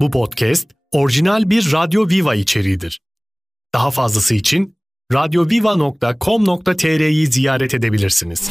Bu podcast orijinal bir Radyo Viva içeriğidir. Daha fazlası için radyoviva.com.tr'yi ziyaret edebilirsiniz.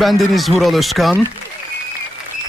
Ben Deniz Vural Özkan.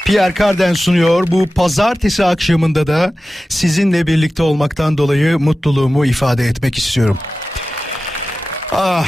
Pierre Carden sunuyor. Bu pazartesi akşamında da sizinle birlikte olmaktan dolayı mutluluğumu ifade etmek istiyorum. Ah.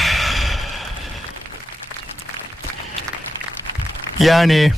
Yani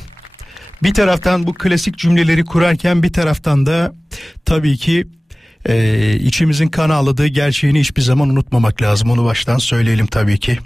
bir taraftan bu klasik cümleleri kurarken bir taraftan da tabii ki e, içimizin kan ağladığı gerçeğini hiçbir zaman unutmamak lazım. Onu baştan söyleyelim tabii ki.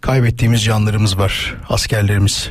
Kaybettiğimiz canlarımız var, askerlerimiz.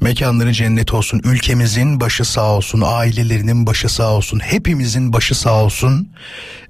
Mekanları cennet olsun, ülkemizin başı sağ olsun, ailelerinin başı sağ olsun, hepimizin başı sağ olsun.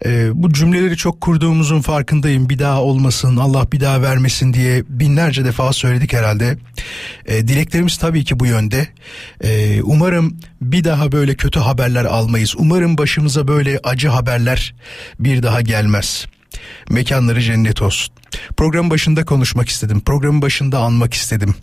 Ee, bu cümleleri çok kurduğumuzun farkındayım. Bir daha olmasın, Allah bir daha vermesin diye binlerce defa söyledik herhalde. Ee, dileklerimiz tabii ki bu yönde. Ee, umarım bir daha böyle kötü haberler almayız. Umarım başımıza böyle acı haberler bir daha gelmez. Mekanları cennet olsun. Program başında konuşmak istedim. Programın başında anmak istedim.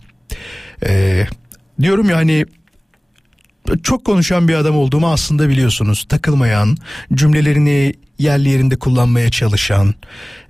Ee, diyorum ya hani çok konuşan bir adam olduğumu aslında biliyorsunuz. Takılmayan, cümlelerini yerli yerinde kullanmaya çalışan,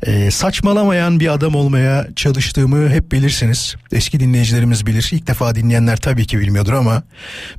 e, saçmalamayan bir adam olmaya çalıştığımı hep bilirsiniz. Eski dinleyicilerimiz bilir. İlk defa dinleyenler tabii ki bilmiyordur ama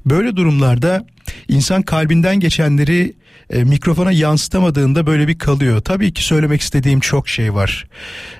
böyle durumlarda insan kalbinden geçenleri e, mikrofona yansıtamadığında böyle bir kalıyor. Tabii ki söylemek istediğim çok şey var.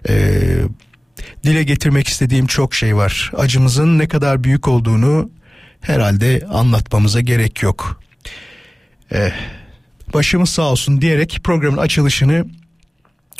Eee dile getirmek istediğim çok şey var. Acımızın ne kadar büyük olduğunu herhalde anlatmamıza gerek yok. Eh, başımız sağ olsun diyerek programın açılışını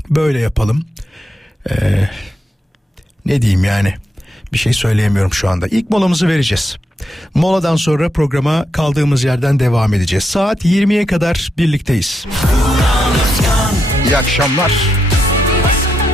böyle yapalım. Eh, ne diyeyim yani bir şey söyleyemiyorum şu anda. İlk molamızı vereceğiz. Moladan sonra programa kaldığımız yerden devam edeceğiz. Saat 20'ye kadar birlikteyiz. İyi akşamlar.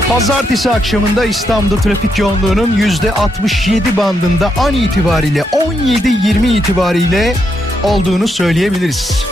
Pazartesi akşamında İstanbul'da trafik yoğunluğunun yüzde 67 bandında an itibariyle 17-20 itibariyle olduğunu söyleyebiliriz.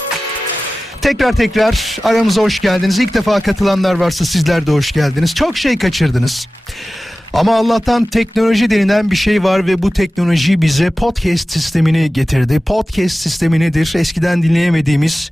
Tekrar tekrar aramıza hoş geldiniz. İlk defa katılanlar varsa sizler de hoş geldiniz. Çok şey kaçırdınız. Ama Allah'tan teknoloji denilen bir şey var ve bu teknoloji bize podcast sistemini getirdi. Podcast sistemi nedir? Eskiden dinleyemediğimiz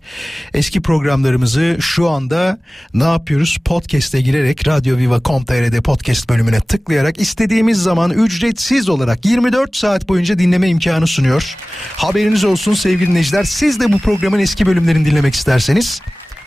eski programlarımızı şu anda ne yapıyoruz? Podcast'e girerek Radyo Viva.com.tr'de podcast bölümüne tıklayarak istediğimiz zaman ücretsiz olarak 24 saat boyunca dinleme imkanı sunuyor. Haberiniz olsun sevgili dinleyiciler. Siz de bu programın eski bölümlerini dinlemek isterseniz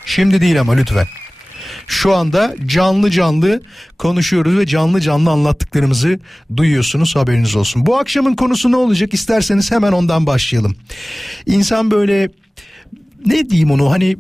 şimdi değil ama lütfen. Şu anda canlı canlı konuşuyoruz ve canlı canlı anlattıklarımızı duyuyorsunuz haberiniz olsun. Bu akşamın konusu ne olacak isterseniz hemen ondan başlayalım. İnsan böyle ne diyeyim onu hani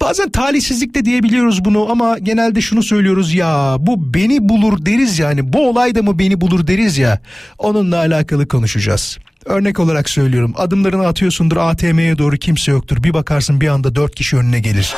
Bazen talihsizlik de diyebiliyoruz bunu ama genelde şunu söylüyoruz ya bu beni bulur deriz yani bu olay da mı beni bulur deriz ya onunla alakalı konuşacağız. Örnek olarak söylüyorum adımlarını atıyorsundur ATM'ye doğru kimse yoktur bir bakarsın bir anda dört kişi önüne gelir.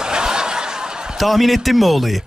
Tahmin ettin mi olayı?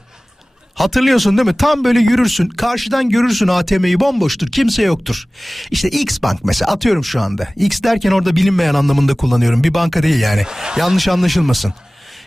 Hatırlıyorsun değil mi? Tam böyle yürürsün. Karşıdan görürsün ATM'yi bomboştur. Kimse yoktur. İşte X Bank mesela atıyorum şu anda. X derken orada bilinmeyen anlamında kullanıyorum. Bir banka değil yani. Yanlış anlaşılmasın.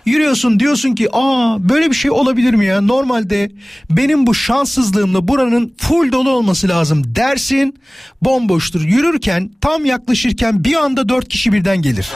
Yürüyorsun diyorsun ki aa böyle bir şey olabilir mi ya? Normalde benim bu şanssızlığımla buranın full dolu olması lazım dersin. Bomboştur. Yürürken tam yaklaşırken bir anda dört kişi birden gelir.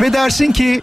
Ve dersin ki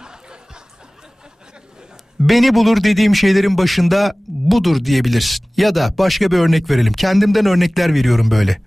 beni bulur dediğim şeylerin başında budur diyebilirsin. Ya da başka bir örnek verelim. Kendimden örnekler veriyorum böyle.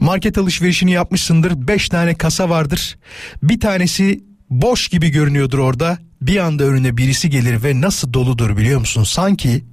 Market alışverişini yapmışsındır. Beş tane kasa vardır. Bir tanesi boş gibi görünüyordur orada. Bir anda önüne birisi gelir ve nasıl doludur biliyor musun? Sanki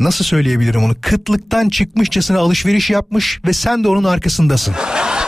nasıl söyleyebilirim onu? Kıtlıktan çıkmışçasına alışveriş yapmış ve sen de onun arkasındasın.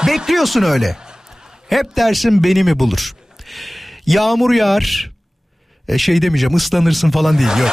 Bekliyorsun öyle. Hep dersin beni mi bulur? Yağmur yağar, e, şey demeyeceğim ıslanırsın falan değil yok.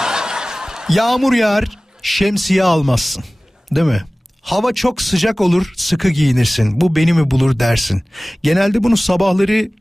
Yağmur yağar şemsiye almazsın değil mi? Hava çok sıcak olur sıkı giyinirsin bu beni mi bulur dersin. Genelde bunu sabahları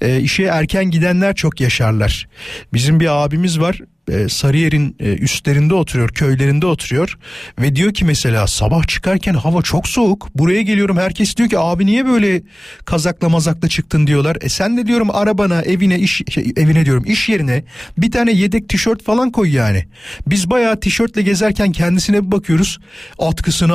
e, işe erken gidenler çok yaşarlar. Bizim bir abimiz var e, Sarıyer'in e, üstlerinde oturuyor, köylerinde oturuyor ve diyor ki mesela sabah çıkarken hava çok soğuk. Buraya geliyorum herkes diyor ki abi niye böyle kazakla mazakla çıktın diyorlar. E sen de diyorum arabana, evine, iş şey, evine diyorum iş yerine bir tane yedek tişört falan koy yani. Biz bayağı tişörtle gezerken kendisine bir bakıyoruz. Atkısını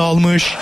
almış,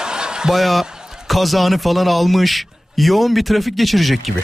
bayağı kazağını falan almış. Yoğun bir trafik geçirecek gibi.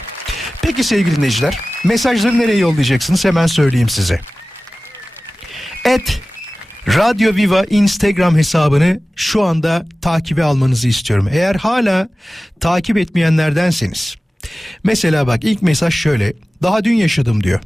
Peki sevgili dinleyiciler mesajları nereye yollayacaksınız hemen söyleyeyim size. Et Radyo Viva Instagram hesabını şu anda takibe almanızı istiyorum. Eğer hala takip etmeyenlerdenseniz. Mesela bak ilk mesaj şöyle. Daha dün yaşadım diyor.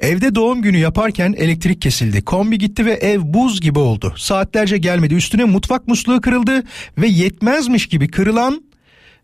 Evde doğum günü yaparken elektrik kesildi. Kombi gitti ve ev buz gibi oldu. Saatlerce gelmedi. Üstüne mutfak musluğu kırıldı ve yetmezmiş gibi kırılan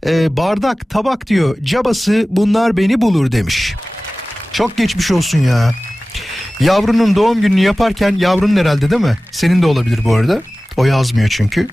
e, bardak, tabak diyor. Cabası bunlar beni bulur demiş. Çok geçmiş olsun ya. Yavrunun doğum gününü yaparken yavrunun herhalde değil mi? Senin de olabilir bu arada. O yazmıyor çünkü.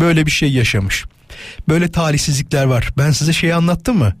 Böyle bir şey yaşamış. Böyle talihsizlikler var. Ben size şeyi anlattım mı?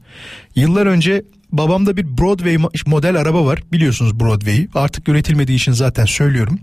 Yıllar önce babamda bir Broadway model araba var. Biliyorsunuz Broadway'i. Artık üretilmediği için zaten söylüyorum.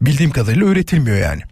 Bildiğim kadarıyla üretilmiyor yani.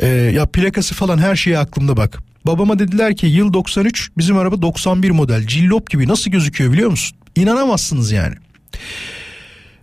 Ee, ya plakası falan her şeyi aklımda bak. Babama dediler ki yıl 93 bizim araba 91 model. Cillop gibi nasıl gözüküyor biliyor musun? İnanamazsınız yani.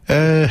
Ee,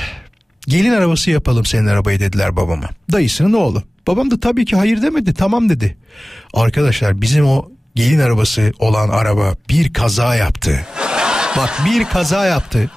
gelin arabası yapalım senin arabayı dediler babama. Dayısının oğlu. Babam da tabii ki hayır demedi tamam dedi. Arkadaşlar bizim o gelin arabası olan araba bir kaza yaptı. Bak bir kaza yaptı.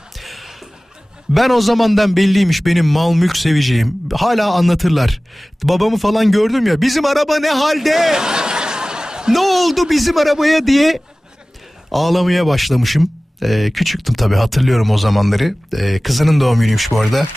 Ben o zamandan belliymiş benim mal mülk seveceğim. Hala anlatırlar. Babamı falan gördüm ya bizim araba ne halde? ne oldu bizim arabaya diye ağlamaya başlamışım. Ee, küçüktüm tabii hatırlıyorum o zamanları. Ee, kızının doğum günüymüş bu arada.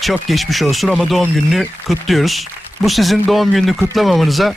Çok geçmiş olsun ama doğum gününü kutluyoruz. Bu sizin doğum gününü kutlamamanıza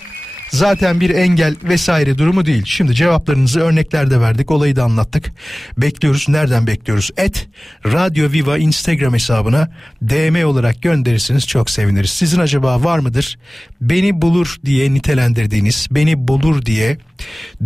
zaten bir engel vesaire durumu değil. Şimdi cevaplarınızı örneklerde verdik olayı da anlattık. Bekliyoruz nereden bekliyoruz? Et Radyo Viva Instagram hesabına DM olarak gönderirsiniz çok seviniriz. Sizin acaba var mıdır? Beni bulur diye nitelendirdiğiniz, beni bulur diye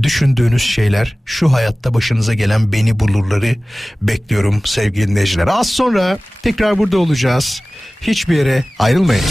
düşündüğünüz şeyler şu hayatta başınıza gelen beni bulurları bekliyorum sevgili dinleyiciler. Az sonra tekrar burada olacağız. Hiçbir yere ayrılmayın.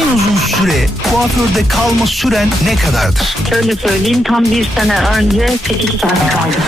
En uzun süre kuaförde kalma süren ne kadardır? Şöyle söyleyeyim tam bir sene önce 8 saat kaldım.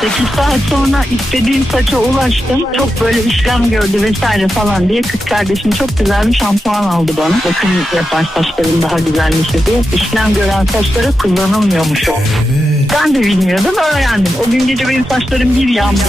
8 saat sonra istediğim saça ulaştım. Çok böyle işlem gördü vesaire falan diye kız kardeşim çok güzel bir şampuan aldı bana. Bakın yapar saçlarım daha güzelleşti diye. İşlem gören saçlara kullanılmıyormuş o. Evet. Ben de bilmiyordum öğrendim. O gün gece benim saçlarım bir yandı.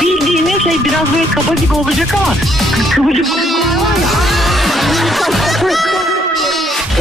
Bildiğine şey biraz böyle kaba gibi olacak ama kıvırcık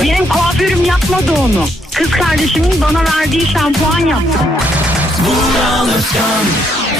benim kuaförüm yapmadı onu. Kız kardeşimin bana verdiği şampuan yaptı.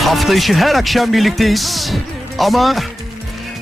Hafta içi her akşam birlikteyiz. Ama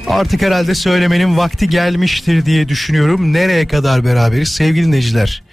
artık herhalde söylemenin vakti gelmiştir diye düşünüyorum. Nereye kadar beraberiz sevgili dinleyiciler?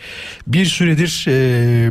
Bir süredir e,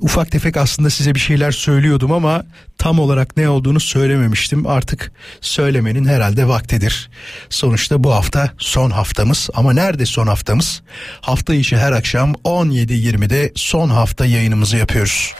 ufak tefek aslında size bir şeyler söylüyordum ama tam olarak ne olduğunu söylememiştim. Artık söylemenin herhalde vaktidir. Sonuçta bu hafta son haftamız ama nerede son haftamız? Hafta içi her akşam 17.20'de son hafta yayınımızı yapıyoruz.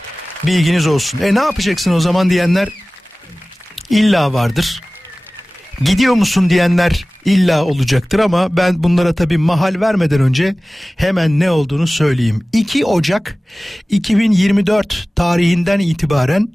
Bilginiz olsun. E ne yapacaksın o zaman diyenler illa vardır. Gidiyor musun diyenler illa olacaktır ama ben bunlara tabii mahal vermeden önce hemen ne olduğunu söyleyeyim. 2 Ocak 2024 tarihinden itibaren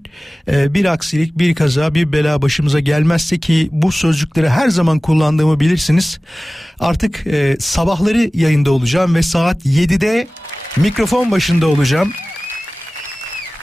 e, bir aksilik, bir kaza, bir bela başımıza gelmezse ki bu sözcükleri her zaman kullandığımı bilirsiniz. Artık e, sabahları yayında olacağım ve saat 7'de mikrofon başında olacağım.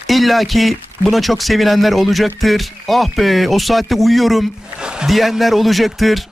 İlla ki buna çok sevinenler olacaktır. Ah be o saatte uyuyorum diyenler olacaktır.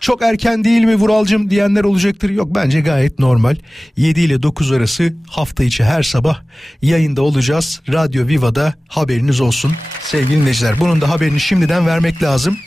Çok erken değil mi Vuralcım diyenler olacaktır. Yok bence gayet normal. 7 ile 9 arası hafta içi her sabah yayında olacağız. Radyo Viva'da haberiniz olsun sevgili dinleyiciler. Bunun da haberini şimdiden vermek lazım.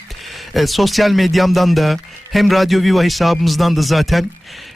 E, sosyal medyamdan da hem Radyo Viva hesabımızdan da zaten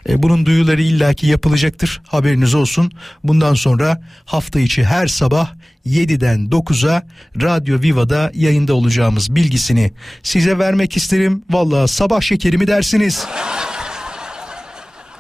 e, bunun duyuları illaki yapılacaktır. Haberiniz olsun. Bundan sonra hafta içi her sabah 7'den 9'a Radyo Viva'da yayında olacağımız bilgisini size vermek isterim. Valla sabah şekerimi dersiniz.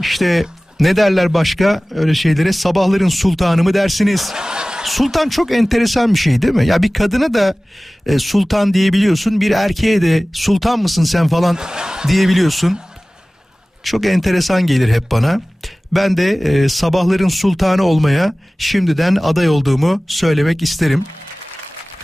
İşte ne derler başka öyle şeylere sabahların sultanı mı dersiniz? Sultan çok enteresan bir şey değil mi? Ya bir kadına da e, sultan diyebiliyorsun bir erkeğe de sultan mısın sen falan diyebiliyorsun. Çok enteresan gelir hep bana. Ben de e, sabahların sultanı olmaya şimdiden aday olduğumu söylemek isterim.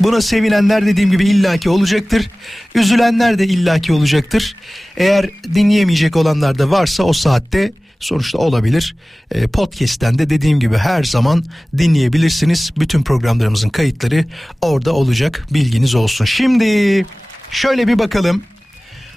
Buna sevinenler dediğim gibi illaki olacaktır. Üzülenler de illaki olacaktır. Eğer dinleyemeyecek olanlar da varsa o saatte sonuçta olabilir. E, podcast'ten de dediğim gibi her zaman dinleyebilirsiniz. Bütün programlarımızın kayıtları orada olacak. Bilginiz olsun. Şimdi şöyle bir bakalım.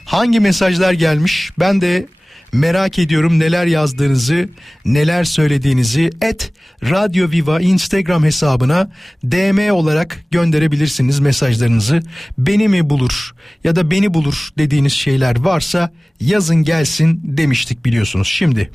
Hangi mesajlar gelmiş? Ben de Merak ediyorum neler yazdığınızı, neler söylediğinizi et Radyo Viva Instagram hesabına DM olarak gönderebilirsiniz mesajlarınızı. Beni mi bulur ya da beni bulur dediğiniz şeyler varsa yazın gelsin demiştik biliyorsunuz. Şimdi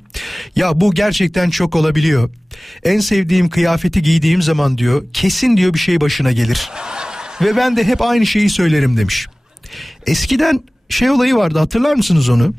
ya bu gerçekten çok olabiliyor. En sevdiğim kıyafeti giydiğim zaman diyor kesin diyor bir şey başına gelir. Ve ben de hep aynı şeyi söylerim demiş. Eskiden şey olayı vardı hatırlar mısınız onu?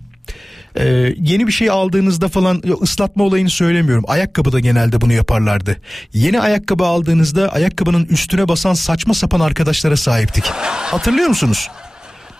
Ee, yeni bir şey aldığınızda falan ıslatma olayını söylemiyorum. Ayakkabıda genelde bunu yaparlardı. Yeni ayakkabı aldığınızda ayakkabının üstüne basan saçma sapan arkadaşlara sahiptik. Hatırlıyor musunuz?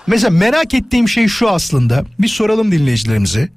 Mesela merak ettiğim şey şu aslında. Bir soralım dinleyicilerimize.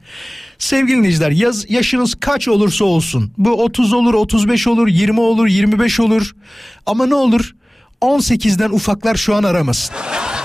Sevgili dinleyiciler yaz, yaşınız kaç olursa olsun. Bu 30 olur, 35 olur, 20 olur, 25 olur. Ama ne olur 18'den ufaklar şu an aramasın.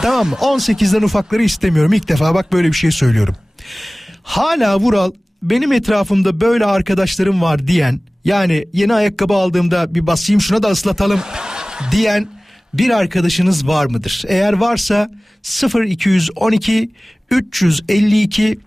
tamam mı? 18'den ufakları istemiyorum. İlk defa bak böyle bir şey söylüyorum. Hala Vural benim etrafımda böyle arkadaşlarım var diyen yani yeni ayakkabı aldığımda bir basayım şuna da ıslatalım diyen bir arkadaşınız var mıdır? Eğer varsa 0212 352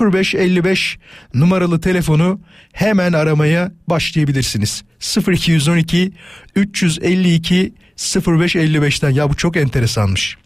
0555 numaralı telefonu hemen aramaya başlayabilirsiniz. 0212 352 0555'ten ya bu çok enteresanmış.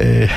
Ee,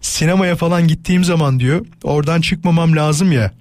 sinemaya falan gittiğim zaman diyor oradan çıkmamam lazım ya.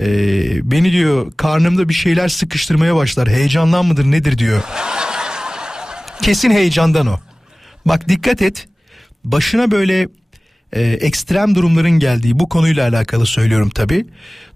Ee, beni diyor karnımda bir şeyler sıkıştırmaya başlar. Heyecandan mıdır nedir diyor. Kesin heyecandan o. Bak dikkat et. Başına böyle e, ekstrem durumların geldiği bu konuyla alakalı söylüyorum tabi.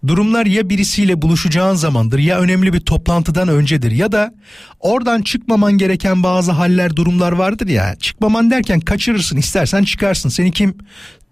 Durumlar ya birisiyle buluşacağın zamandır ya önemli bir toplantıdan öncedir ya da oradan çıkmaman gereken bazı haller durumlar vardır ya. Çıkmaman derken kaçırırsın istersen çıkarsın. Seni kim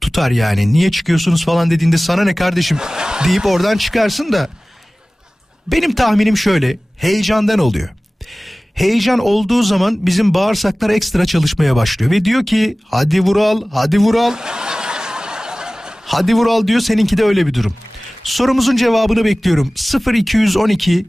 tutar yani niye çıkıyorsunuz falan dediğinde sana ne kardeşim deyip oradan çıkarsın da benim tahminim şöyle heyecandan oluyor. Heyecan olduğu zaman bizim bağırsaklar ekstra çalışmaya başlıyor ve diyor ki hadi vural hadi vural hadi vural diyor seninki de öyle bir durum. Sorumuzun cevabını bekliyorum 0212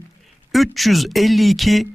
352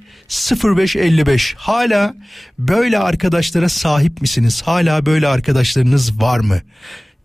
0555 hala böyle arkadaşlara sahip misiniz? Hala böyle arkadaşlarınız var mı?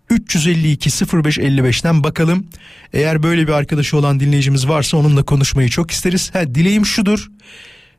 352 0555'ten bakalım. Eğer böyle bir arkadaşı olan dinleyicimiz varsa onunla konuşmayı çok isteriz. Ha, dileğim şudur.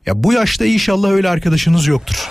Ya bu yaşta inşallah öyle arkadaşınız yoktur.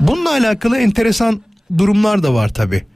Bununla alakalı enteresan durumlar da var tabi.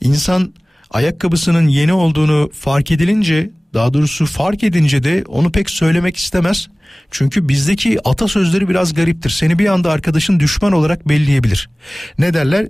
İnsan ayakkabısının yeni olduğunu fark edilince daha doğrusu fark edince de onu pek söylemek istemez. Çünkü bizdeki atasözleri biraz gariptir. Seni bir anda arkadaşın düşman olarak belleyebilir. Ne derler?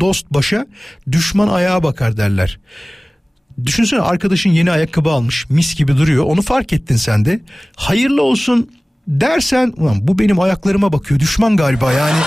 Dost başa, düşman ayağa bakar derler. Düşünsene arkadaşın yeni ayakkabı almış, mis gibi duruyor. Onu fark ettin sen de. Hayırlı olsun dersen, ulan bu benim ayaklarıma bakıyor, düşman galiba yani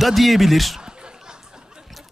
da diyebilir.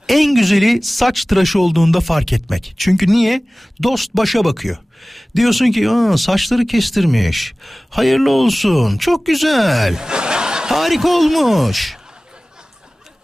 En güzeli saç tıraşı olduğunda fark etmek. Çünkü niye? Dost başa bakıyor. Diyorsun ki saçları kestirmiş. Hayırlı olsun. Çok güzel. Harika olmuş.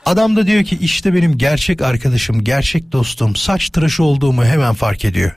Adam da diyor ki işte benim gerçek arkadaşım, gerçek dostum. Saç tıraşı olduğumu hemen fark ediyor.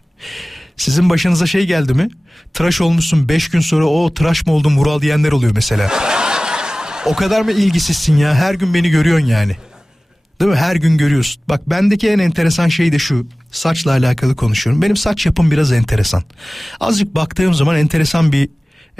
Sizin başınıza şey geldi mi? Tıraş olmuşsun 5 gün sonra o tıraş mı oldum Vural diyenler oluyor mesela. o kadar mı ilgisizsin ya? Her gün beni görüyorsun yani. Değil mi? Her gün görüyorsun. Bak bendeki en enteresan şey de şu. Saçla alakalı konuşuyorum. Benim saç yapım biraz enteresan. Azıcık baktığım zaman enteresan bir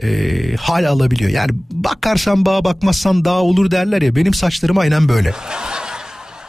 e, hal alabiliyor. Yani bakarsan bağa bakmazsan daha olur derler ya. Benim saçlarım aynen böyle.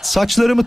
Saçlarımı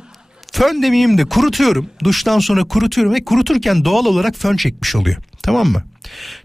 fön demeyeyim de kurutuyorum. Duştan sonra kurutuyorum ve kuruturken doğal olarak fön çekmiş oluyor. Tamam mı?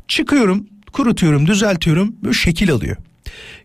Çıkıyorum, kurutuyorum, düzeltiyorum. Böyle şekil alıyor.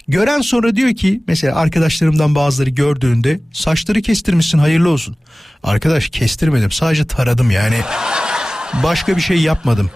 Gören sonra diyor ki mesela arkadaşlarımdan bazıları gördüğünde saçları kestirmişsin hayırlı olsun. Arkadaş kestirmedim sadece taradım yani. Başka bir şey yapmadım.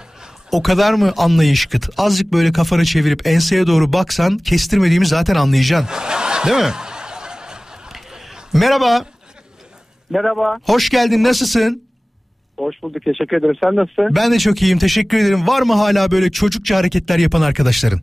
O kadar mı anlayış kıt? Azıcık böyle kafanı çevirip enseye doğru baksan kestirmediğimi zaten anlayacaksın. Değil mi? Merhaba. Merhaba. Hoş geldin nasılsın? Hoş bulduk teşekkür ederim. Sen nasılsın? Ben de çok iyiyim teşekkür ederim. Var mı hala böyle çocukça hareketler yapan arkadaşların?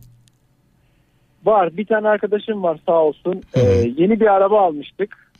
Var bir tane arkadaşım var sağ olsun. Ee, yeni bir araba almıştık.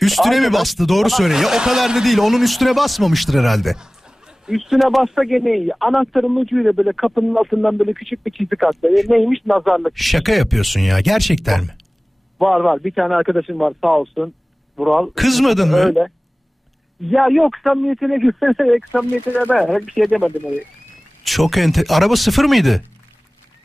Üstüne mi Arkadaş- bastı doğru söyle. Ya o kadar da değil onun üstüne basmamıştır herhalde. Üstüne bassa gene iyi. Anahtarın ucuyla böyle kapının altından böyle küçük bir çizik attı. E, neymiş nazarlık. Şaka yapıyorsun ya gerçekten mi? Var var bir tane arkadaşım var sağ olsun. Vural. Kızmadın mı? Öyle. Ya yok samimiyetine güvene samimiyetine ben bir şey demedim öyle. Çok ente... Araba sıfır mıydı?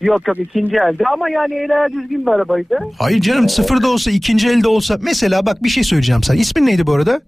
Yok yok ikinci elde ama yani el düzgün bir arabaydı. Hayır canım sıfır da olsa ikinci elde olsa. Mesela bak bir şey söyleyeceğim sana. İsmin neydi bu arada?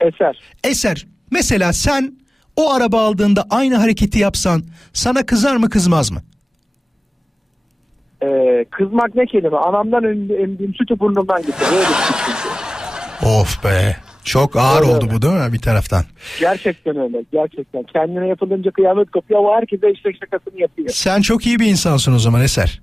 Eser. Eser. Mesela sen o araba aldığında aynı hareketi yapsan sana kızar mı kızmaz mı? Ee, kızmak ne kelime? Anamdan em- emdiğim sütü burnumdan getir. Öyle bir şey. Of be. Çok ağır Öyle oldu öyle. bu değil mi bir taraftan? Gerçekten öyle. Gerçekten. Kendine yapılınca kıyamet kopuyor ama herkese işte şakasını yapıyor. Sen çok iyi bir insansın o zaman Eser.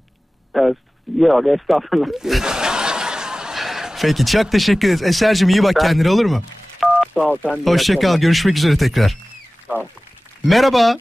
Evet. Yok estağfurullah. Peki çok teşekkür ederiz. Eser'cim iyi bak Ben- kendine olur mu? Sağ ol sen de. Hoşça kal. Görüşmek üzere tekrar. Sağ ol. Merhaba.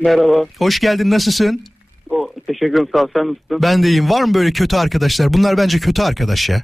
Merhaba. Hoş geldin. Nasılsın? O, teşekkür ederim sağ ol sen nasılsın? Ben de iyiyim. Var mı böyle kötü arkadaşlar? Bunlar bence kötü arkadaş ya.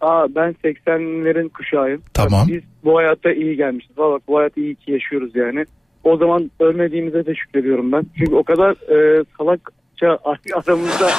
Aa ben 80'lerin kuşağıyım. Tamam. Biz bu hayatta iyi gelmişiz. Valla bu hayatı iyi ki yaşıyoruz yani. O zaman ölmediğimize de şükrediyorum ben. Çünkü o kadar e, salakça aramızda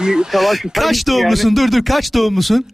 bir savaş Kaç doğumlusun? Dur dur kaç doğumlusun?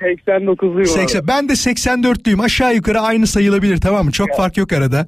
Yani 89'luyum 80. Ben de 84'lüyüm. Aşağı yukarı aynı sayılabilir tamam mı? Çok fark yok arada.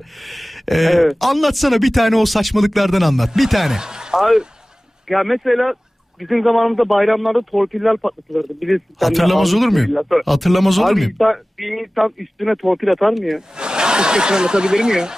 Ee, Evet. Anlatsana bir tane o saçmalıklardan anlat. Bir tane. Abi, ya mesela bizim zamanımızda bayramlarda torpiller patlatılırdı. Bilirsin, Hatırlamaz olur muyum? Sonra- Hatırlamaz olur muyum? insan, bir insan üstüne torpil atar mı ya? Kız atabilir mi ya?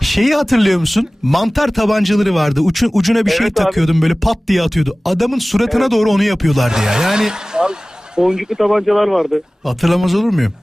Şeyi hatırlıyor musun? Mantar tabancaları vardı. Ucu, ucuna bir şey Evet abi. takıyordun böyle pat diye atıyordu. Adamın suratına doğru onu yapıyorlardı ya. Yani Abi, boncuklu tabancalar vardı. hatırlamaz olur muyum?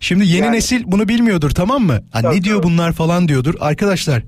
Şimdi yeni Yani. nesil bunu bilmiyordur tamam mı? Ha, ne diyor bunlar falan diyordur. Arkadaşlar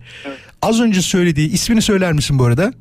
az önce söylediği ismini söyler misin bu arada?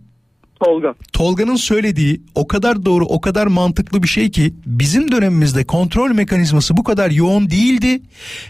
Tolga. Tolga'nın söylediği o kadar doğru o kadar mantıklı bir şey ki bizim dönemimizde kontrol mekanizması bu kadar yoğun değildi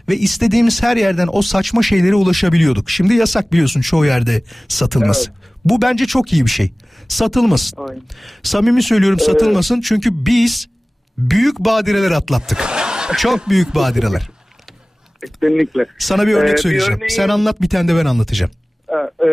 ve istediğimiz her yerden o saçma şeylere ulaşabiliyorduk. Şimdi yasak biliyorsun çoğu yerde satılması. Bu bence çok iyi bir şey. Satılmasın. Aynen. Samimi söylüyorum satılmasın çünkü biz büyük badireler atlattık. Çok büyük badireler. Kesinlikle. Sana bir örnek Ee, bir söyleyeceğim. örneği- Sen anlat bir tane de ben anlatacağım. Ee,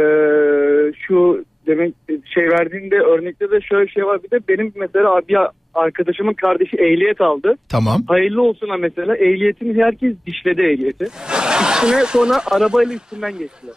şu demek şey verdiğinde örnekte de şöyle şey var. Bir de benim mesela bir arkadaşımın kardeşi ehliyet aldı. Tamam. Hayırlı olsun ha mesela ehliyetini herkes dişledi ehliyeti. Üstüne sonra arabayla üstünden geçtiler.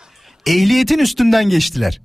Ehliyetin üstünden geçtiler.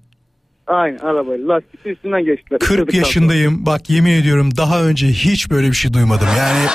Aynen arabayla lastikli üstünden geçtiler. 40 Isırdıktan yaşındayım. Bak yemin ediyorum daha önce hiç böyle bir şey duymadım. Yani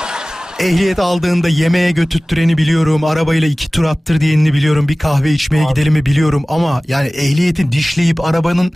ehliyet aldığında yemeğe götürttüreni biliyorum. Arabayla iki tur attır diyenini biliyorum. Bir kahve içmeye gidelim mi biliyorum. Ama yani ehliyetin dişleyip arabanın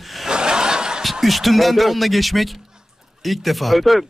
üstünden Evet, de onunla geçmek ilk defa. Evet, evet.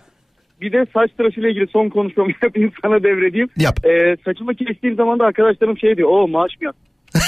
Bir de saç tıraşıyla ilgili son konuşmamı yapayım sana devredeyim. Yap. Ee, saçımı kestiğim zaman da arkadaşlarım şey diyor. O maaş mı?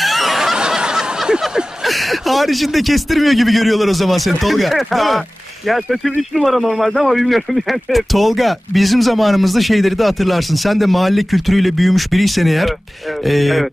Haricinde kestirmiyor gibi görüyorlar o zaman seni Tolga. Değil mi? ya saçım 3 numara normalde ama bilmiyorum yani. Tolga bizim zamanımızda şeyleri de hatırlarsın. Sen de mahalle kültürüyle büyümüş biriysen eğer. Evet, evet, e, evet.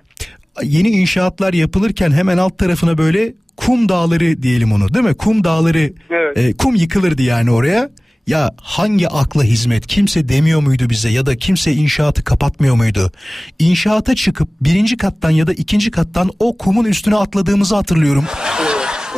Yeni inşaatlar yapılırken hemen alt tarafına böyle kum dağları diyelim onu değil mi? Kum dağları Evet. e, kum yıkılırdı yani oraya. Ya hangi akla hizmet kimse demiyor muydu bize ya da kimse inşaatı kapatmıyor muydu? İnşaata çıkıp birinci kattan ya da ikinci kattan o kumun üstüne atladığımızı hatırlıyorum.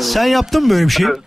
Sen yaptın mı böyle bir şey? Evet.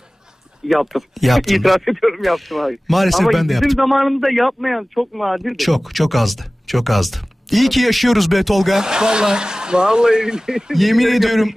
Yaptım. Yaptın. İtiraf ediyorum yaptım abi. Maalesef Ama ben de bizim yaptım. zamanımızda yapmayan çok nadirdi. Çok çok azdı. Çok azdı. İyi ki yaşıyoruz be Tolga. Vallahi Vallahi. Yemin ediyorum.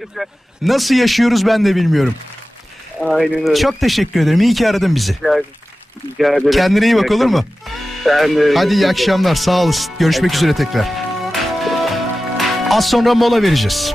nasıl yaşıyoruz ben de bilmiyorum. Aynen öyle. Çok teşekkür ederim. İyi ki aradın bizi. Rica ederim. Rica ederim. Kendine iyi bak olur mu? Sen de. Hadi iyi akşamlar. Sağ olasın. Görüşmek üzere tekrar. Az sonra mola vereceğiz.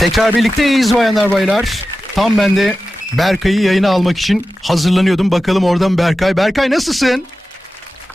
Tekrar birlikteyiz bayanlar baylar. Tam ben de Berkay'ı yayına almak için hazırlanıyordum. Bakalım oradan Berkay. Berkay nasılsın?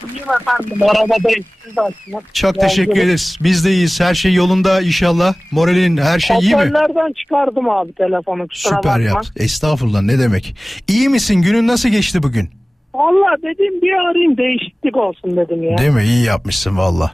İyiyim efendim arabadayız. Siz aslında. Çok teşekkür ederiz. Biz de iyiyiz. Her şey yolunda inşallah. Moralin her şey iyi mi? Hoparlörden çıkardım abi telefonu kusura Süper bakma. yap. Estağfurullah ne demek. İyi misin? Günün nasıl geçti bugün? Valla dedim bir arayayım değişiklik olsun dedim ya. Değil mi? İyi yapmışsın valla.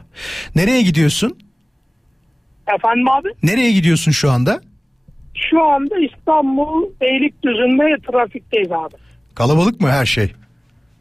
Nereye gidiyorsun? Efendim abi Nereye gidiyorsun şu anda? şu anda İstanbul Beylikdüzü'nde trafikteyiz abi. Kalabalık mı her şey?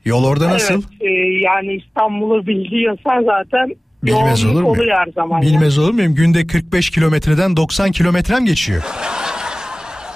Yol orada nasıl? Evet e, yani İstanbul'u biliyorsan zaten Bilmez olur muyum? oluyor her zaman. Bilmez olur muyum? Günde 45 kilometreden 90 kilometrem geçiyor.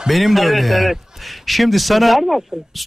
Benim de Evet, öyle yani. evet. Şimdi sana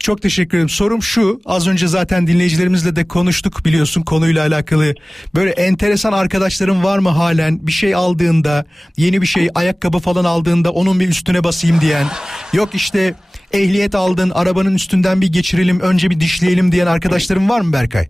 çok teşekkür ederim. Sorum şu. Az önce zaten dinleyicilerimizle de konuştuk biliyorsun konuyla alakalı. Böyle enteresan arkadaşların var mı halen? Bir şey aldığında, yeni bir şey, ayakkabı falan aldığında onun bir üstüne basayım diyen. Yok işte ehliyet aldın, arabanın üstünden bir geçirelim, önce bir dişleyelim diyen arkadaşların var mı Berkay?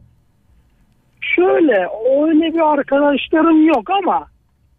Şöyle öyle bir arkadaşlarım yok ama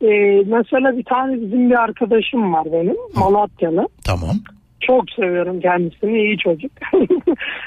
e, mesela bir tane bizim bir arkadaşım var benim Malatyalı. Tamam. Çok seviyorum kendisini iyi çocuk.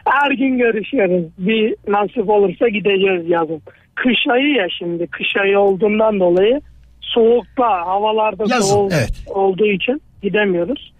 Her gün görüşüyoruz. Bir nasip olursa gideceğiz yazın. Kış ayı ya şimdi kış ayı olduğundan dolayı soğukta havalarda Yazın, soğuk evet. olduğu için gidemiyoruz.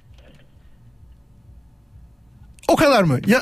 O kadar mı? Ya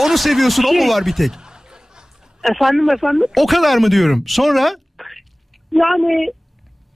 onu seviyorsun, o mu var bir tek? Efendim efendim O kadar mı diyorum. Sonra yani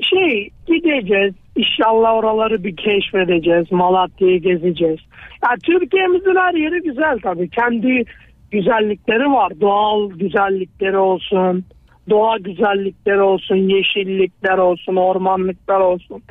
şey gideceğiz İnşallah oraları bir keşfedeceğiz. Malatya'yı gezeceğiz. Ya Türkiye'mizin her yeri güzel tabii. Kendi güzellikleri var. Doğal güzellikleri olsun. Doğa güzellikleri olsun. Yeşillikler olsun. Ormanlıklar olsun.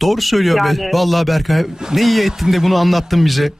Doğru söylüyor be. Yani- Vallahi Berkay ne iyi ettin de bunu anlattın bize.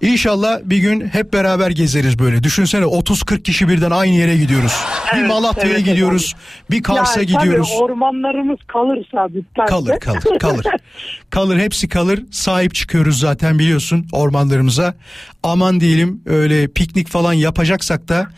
İnşallah bir gün hep beraber gezeriz böyle. Düşünsene 30-40 kişi birden aynı yere gidiyoruz. bir Evet, Malatya'ya evet gidiyoruz. Bir Kars'a Yani gidiyoruz. Tabii ormanlarımız kalırsa bitmezse. Kalır kalır kalır. kalır hepsi kalır. Sahip çıkıyoruz zaten biliyorsun ormanlarımıza. Aman diyelim öyle piknik falan yapacaksak da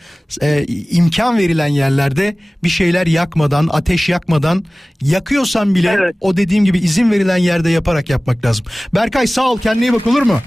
e, imkan verilen yerlerde bir şeyler yakmadan, ateş yakmadan yakıyorsan bile Evet. o dediğim gibi izin verilen yerde yaparak yapmak lazım. Berkay sağ ol kendine iyi bak olur mu?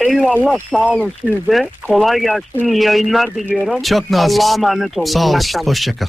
Eyvallah sağ olun siz de. Kolay gelsin. iyi yayınlar diliyorum. Çok nazik. Allah'a emanet olun. Sağ olasın. akşamlar. Hoşça kal.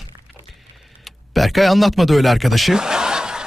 Berkay anlatmadı öyle arkadaşı.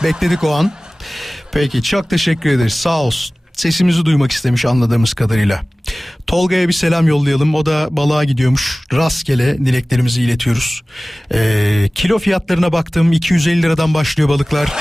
Bekledik o an. Peki çok teşekkür ederiz. Sağ olsun. Sesimizi duymak istemiş anladığımız kadarıyla. Tolga'ya bir selam yollayalım. O da balığa gidiyormuş. Rastgele dileklerimizi iletiyoruz. Ee, kilo fiyatlarına baktım. 250 liradan başlıyor balıklar.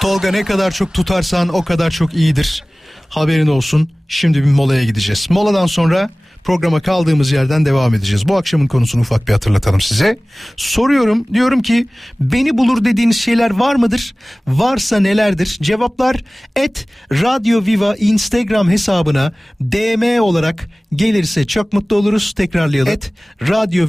Tolga ne kadar çok tutarsan o kadar çok iyidir. Haberin olsun. Şimdi bir molaya gideceğiz. Moladan sonra programa kaldığımız yerden devam edeceğiz. Bu akşamın konusunu ufak bir hatırlatalım size. Soruyorum diyorum ki beni bulur dediğiniz şeyler var mıdır? Varsa nelerdir? Cevaplar et Radyo Viva Instagram hesabına DM olarak gelirse çok mutlu oluruz. Tekrarlayalım. Et Radyo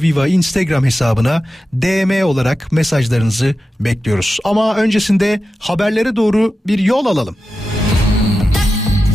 Viva Instagram hesabına DM olarak mesajlarınızı bekliyoruz. Ama öncesinde haberlere doğru bir yol alalım.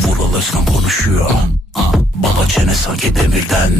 Vural Özkan konuşuyor. Baba çene sanki demirden.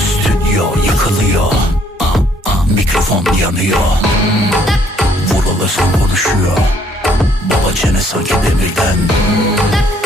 Stüdyo yıkılıyor. Mikrofon yanıyor. Vural Özkan konuşuyor. Baba çene sanki demirden.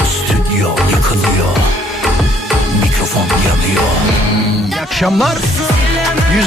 Stüdyo yıkılıyor. Mikrofon yanıyor. İyi akşamlar.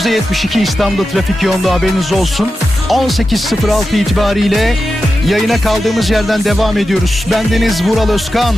%72 İstanbul'da trafik yoğunluğu haberiniz olsun. 18.06 itibariyle yayına kaldığımız yerden devam ediyoruz. Bendeniz Vural Özkan.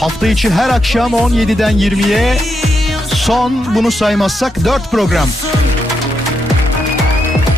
Hafta içi her akşam 17'den 20'ye son bunu saymazsak 4 program.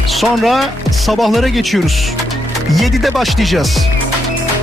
Sonra sabahlara geçiyoruz. 7'de başlayacağız.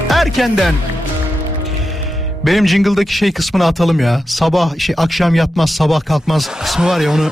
Erkenden benim jingle'daki şey kısmını atalım ya. Sabah şey akşam yatmaz sabah kalkmaz kısmı var ya onu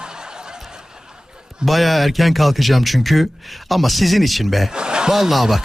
Baya erken kalkacağım çünkü ama sizin için be. Vallahi bak.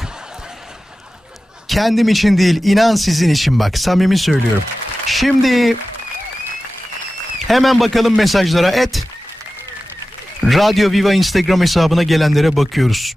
Kendim için değil inan sizin için bak samimi söylüyorum. Şimdi hemen bakalım mesajlara et. Radyo Viva Instagram hesabına gelenlere bakıyoruz.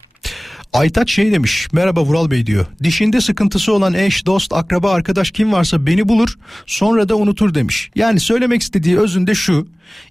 Aytaç şey demiş merhaba Vural Bey diyor. Dişinde sıkıntısı olan eş, dost, akraba, arkadaş kim varsa beni bulur sonra da unutur demiş. Yani söylemek istediği özünde şu.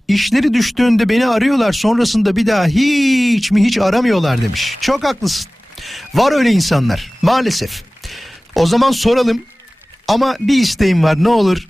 İşleri düştüğünde beni arıyorlar sonrasında bir daha hiç mi hiç aramıyorlar demiş. Çok haklısın. Var öyle insanlar maalesef. O zaman soralım ama bir isteğim var ne olur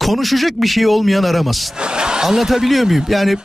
konuşacak bir şey olmayan aramasın. Anlatabiliyor muyum? Yani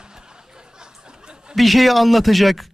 bir şeyi anlatacak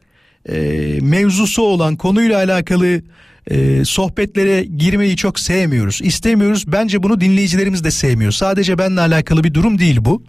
e, mevzusu olan konuyla alakalı e, sohbetlere girmeyi çok sevmiyoruz. İstemiyoruz. Bence bunu dinleyicilerimiz de sevmiyor. Sadece benimle alakalı bir durum değil bu.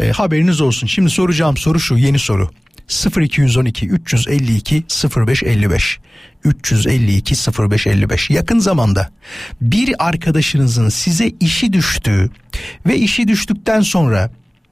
E, haberiniz olsun. Şimdi soracağım soru şu yeni soru. 0212 352 0555 352 0555 yakın zamanda bir arkadaşınızın size işi düştüğü ve işi düştükten sonra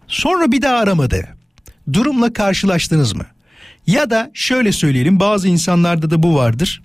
sonra bir daha aramadı. Durumla karşılaştınız mı? Ya da şöyle söyleyelim bazı insanlarda da bu vardır.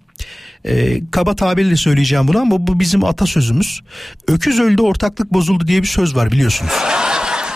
Ee, kaba tabirle söyleyeceğim bunu ama bu bizim atasözümüz. Öküz öldü ortaklık bozuldu diye bir söz var biliyorsunuz.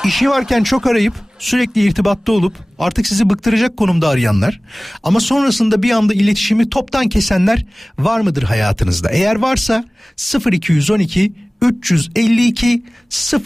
İşi varken çok arayıp sürekli irtibatta olup artık sizi bıktıracak konumda arayanlar ama sonrasında bir anda iletişimi toptan kesenler var mıdır hayatınızda? Eğer varsa 0212 352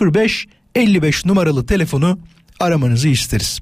05 55 numaralı telefonu aramanızı isteriz.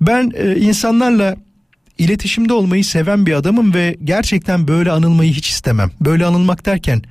Ben e, insanlarla iletişimde olmayı seven bir adamım ve gerçekten böyle anılmayı hiç istemem. Böyle anılmak derken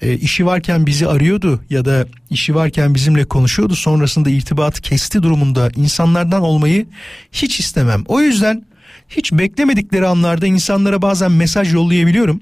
e, işi varken bizi arıyordu ya da işi varken bizimle konuşuyordu sonrasında irtibatı kesti durumunda insanlardan olmayı hiç istemem. O yüzden hiç beklemedikleri anlarda insanlara bazen mesaj yollayabiliyorum.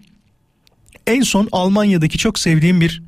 En son Almanya'daki çok sevdiğim bir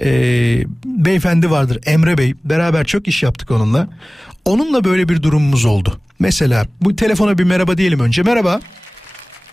e, beyefendi vardır Emre Bey. Beraber çok iş yaptık onunla. Onunla böyle bir durumumuz oldu. Mesela bu telefona bir merhaba diyelim önce. Merhaba.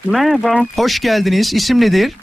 Merhaba. Hoş geldiniz. İsim nedir?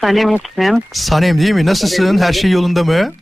Sanem ismim. Sanem değil mi? Nasılsın? Her şey yolunda mı?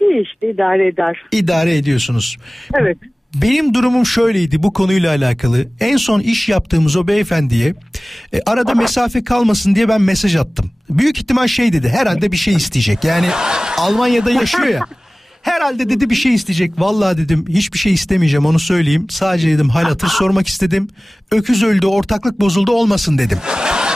İyi işte idare eder. İdare ediyorsunuz. Evet. Benim durumum şöyleydi bu konuyla alakalı. En son iş yaptığımız o beyefendiye e, arada mesafe kalmasın diye ben mesaj attım. Büyük ihtimal şey dedi herhalde bir şey isteyecek. Yani Almanya'da yaşıyor ya. Herhalde dedi bir şey isteyecek. Vallahi dedim hiçbir şey istemeyeceğim onu söyleyeyim. Sadece dedim hal hatır sormak istedim. Öküz öldü ortaklık bozuldu olmasın dedim.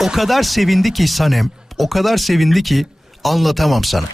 O kadar sevindi ki Sanem. O kadar sevindi ki anlatamam sana.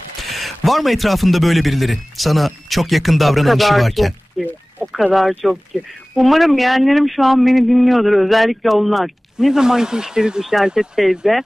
Var mı etrafında böyle birileri? Sana çok yakın davranan işi varken. çok ki. O kadar çok ki. Umarım yeğenlerim şu an beni dinliyordur. Özellikle onlar. Ne zamanki işleri düşerse teyze.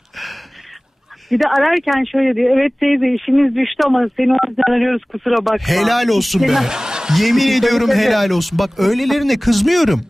Bir de ararken şöyle diyor. Evet teyze işimiz düştü ama seni o yüzden arıyoruz kusura bakma. Helal olsun be. Yemin ediyorum helal olsun. Bak öylelerine kızmıyorum.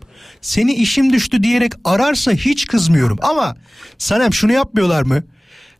Seni işim düştü diyerek ararsa hiç kızmıyorum. Ama Sanem şunu yapmıyorlar mı?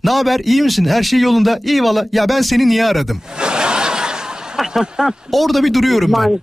Ne haber iyi misin her şey yolunda iyi valla ya ben seni niye aradım? Orada bir duruyorum ben.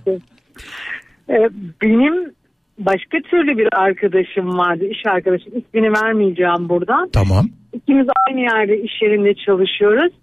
Ee, benim başka türlü bir arkadaşım vardı. iş arkadaşım. İsmini vermeyeceğim buradan. Tamam. İkimiz aynı yerde iş yerinde çalışıyoruz.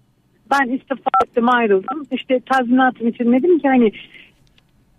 Ben istifa ettim ayrıldım. İşte tazminatım için dedim ki hani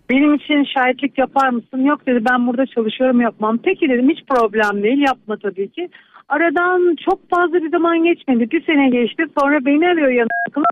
benim için şahitlik yapar mısın? Yok dedi ben burada çalışıyorum yapmam. Peki dedim hiç problem değil yapma tabii ki. Aradan çok fazla bir zaman geçmedi. Bir sene geçti. Sonra beni arıyor yanıma.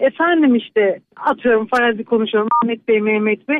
Efendim işte atıyorum farazi konuşuyorum. Ahmet Bey, Mehmet Bey.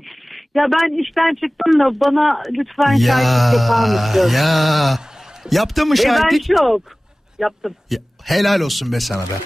Ya ben işten çıktım da bana lütfen Ya şahitlik yapar mısın? ya. Yaptın mı Ve ben şahitlik? şok. Yaptım. Ya, helal olsun be sana be.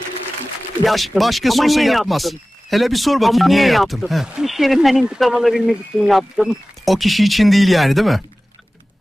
Baş, Yaptım. başkası Ama olsa niye yapmaz. yaptım? Hele bir sor bakayım Ama niye yaptım? Heh. İş yerinden intikam alabilmek için yaptım. O kişi için değil yani değil mi?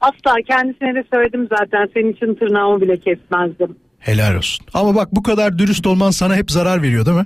Asla kendisine de söyledim zaten senin için tırnağımı bile kesmezdim. Helal olsun. Ama bak bu kadar dürüst olman sana hep zarar veriyor değil mi?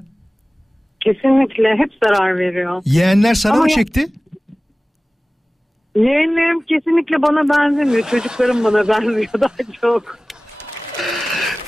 Kesinlikle hep zarar veriyor. Yeğenler sana Ama mı çekti? Yeğenlerim kesinlikle bana benzemiyor. Çocuklarım bana benziyor daha çok.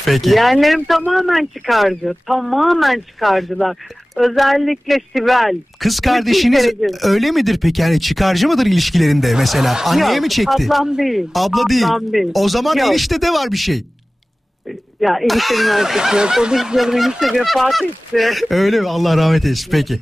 Peki. Yeğenlerim tamamen çıkarcı. Tamamen çıkarcılar. Özellikle Sibel. Kız kardeşiniz öyle midir peki? Yani çıkarcı mıdır ilişkilerinde mesela? Anneye Yok, mi çekti? Ablam değil. Abla değil. Ablam değil. O zaman Yok. eniştede var bir şey. Ya eniştemin arkasında. Konuşacağım enişte vefat etti. Öyle mi? Allah rahmet eylesin. Peki.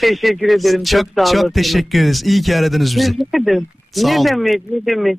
Teşekkür ederim. Çok, Çok sağ çok, olasın. teşekkür ederiz. İyi ki aradınız bizi. Rica ederim. Sağ ne ol. demek ne demek.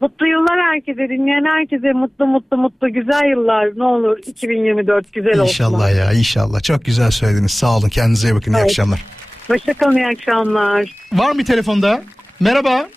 Mutlu yıllar herkese dinleyen herkese mutlu mutlu mutlu güzel yıllar ne olur 2024 güzel olsun. İnşallah ya inşallah. Çok güzel söylediniz. Sağ olun. Kendinize iyi bakın. İyi Evet. akşamlar. Hoşçakalın iyi akşamlar. Var mı telefonda? Merhaba.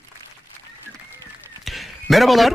Merhabalar.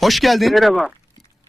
Hoş geldin. Merhaba.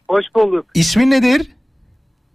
Hoş bulduk. İsmin nedir?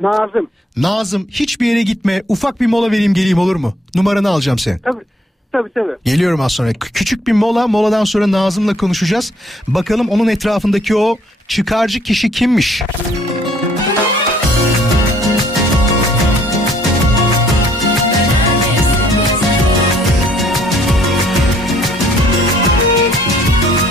Nazım. Nazım. Hiçbir yere gitme. Ufak bir mola vereyim geleyim olur mu? Numaranı alacağım senin. Tabii tabii. tabii. Geliyorum az sonra. Kü- Küçük bir mola. Moladan sonra Nazım'la konuşacağız. Bakalım onun etrafındaki o çıkarcı kişi kimmiş?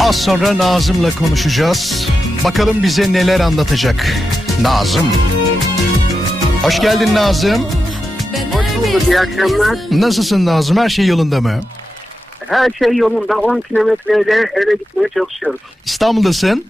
Az sonra Nazım'la konuşacağız. Bakalım bize neler anlatacak. Nazım. Hoş geldin Nazım. Hoş bulduk. İyi akşamlar. Nasılsın Nazım? Her şey yolunda mı? Her şey yolunda. 10 kilometreyle eve gitmeye çalışıyoruz. İstanbul'dasın.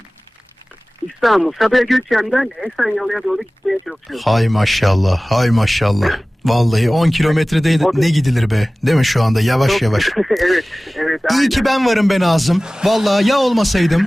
İstanbul. Sabiha Gökçen'den Esenyalı'ya doğru gitmeye çalışıyoruz. Hay maşallah, hay maşallah. Vallahi 10 kilometrede O da- ne gidilir be değil mi şu anda yavaş yavaş. evet, evet. İyi aynen. ki ben varım be Nazım. Vallahi ya olmasaydım.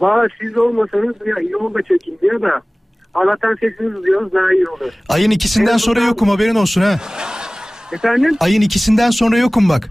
Valla siz olmasanız ya yol da çekin diyor da Allah'tan sesinizi duyuyoruz daha iyi olur. Ayın ikisinden Evet, sonra yokum haberin olsun ha. Efendim? Ayın ikisinden sonra yokum bak.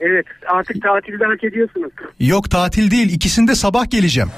Evet artık tatilde hak ediyorsunuz. Yok tatil değil ikisinde sabah geleceğim.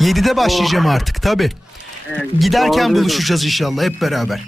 7'de başlayacağım artık tabi. Evet, Giderken buluşacağız inşallah hep beraber.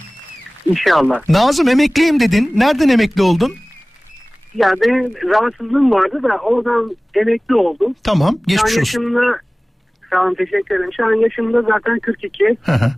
İnşallah. Nazım emekliyim dedin. Nereden emekli oldun? Ya benim rahatsızlığım vardı da oradan emekli oldum. Tamam geçmiş olsun. yaşımda olun teşekkür ederim. Şu an yaşımda zaten 42. Hı hı.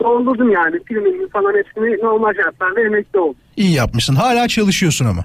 Doldurdum yani. Primimi falan hepsini normal şartlarda emekli oldum. İyi yapmışsın. Hala çalışıyorsun ama.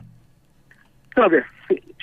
Tabii.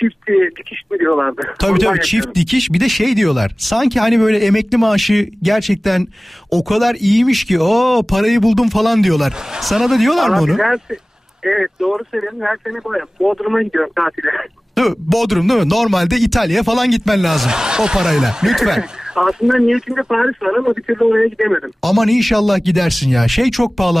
Çift e, dikiş mi diyorlardı. Tabii Ondan tabii çift yapıyorum. dikiş bir de şey diyorlar. Sanki hani böyle emekli maaşı gerçekten o kadar iyiymiş ki o parayı buldum falan diyorlar. Sana da diyorlar mı Abi onu? her se- evet doğru söylüyorum. Her sene baya Bodrum'a gidiyorum tatile. Değil mi? Bodrum değil mi? Normalde İtalya'ya falan gitmen lazım o parayla. Lütfen. Aslında niyetimde Paris var ama bir türlü oraya gidemedim. Aman inşallah gidersin ya. Şey çok pahalı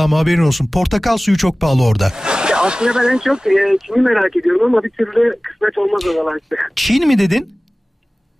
ama haberin olsun. Portakal suyu çok pahalı orada. Ya aslında ben en çok e, Çin'i merak ediyorum ama bir türlü kısmet olmaz oralar işte. Çin mi dedin?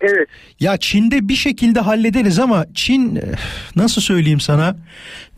Evet. Ya Çin'de bir şekilde hallederiz ama Çin eh, nasıl söyleyeyim sana?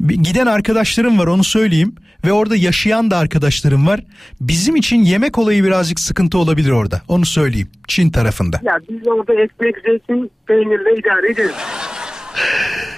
Giden arkadaşlarım var onu söyleyeyim ve orada yaşayan da arkadaşlarım var. Bizim için yemek olayı birazcık sıkıntı olabilir orada. Onu söyleyeyim. Çin tarafında. Ya biz orada ekmek, zeytin, peynirle idare ederiz.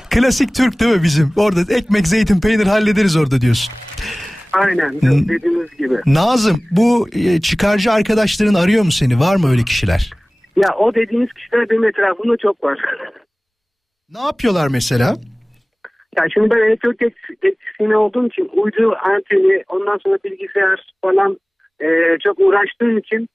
Klasik Türk değil mi bizim? Orada ekmek, zeytin, peynir hallederiz orada diyorsun. Aynen dediğiniz gibi. Nazım bu e, çıkarcı arkadaşların arıyor mu seni? Var mı öyle kişiler? Ya o dediğiniz kişiler benim etrafımda çok var. Ne yapıyorlar mesela? Ya şimdi ben elektrik teknisyeni olduğum için uydu anteni ondan sonra bilgisayar falan e, çok uğraştığım için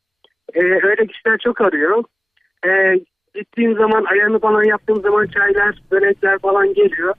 e, öyle kişiler çok arıyor. E, gittiğim zaman ayarını falan yaptığım zaman çaylar, börekler falan geliyor.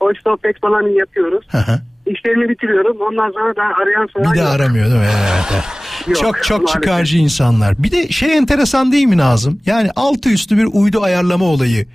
Hoş sohbet falan yapıyoruz. Hı hı. İşlerimi bitiriyorum. Ondan sonra daha arayan soran Bir de yok. aramıyor değil mi? Evet. Yok, çok çok maalesef. çıkarcı insanlar. Bir de şey enteresan değil mi Nazım? Yani altı üstü bir uydu ayarlama olayı.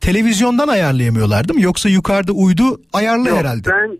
Televizyondan ayarlayamıyorlar değil mi? Yoksa yukarıda uydu ayarlı Yok, herhalde. Ben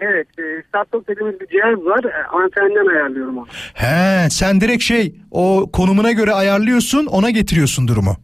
evet e, Startup dediğimiz bir cihaz var. E, antenden ayarlıyorum onu. He, sen direkt şey o konumuna göre ayarlıyorsun ona getiriyorsun durumu.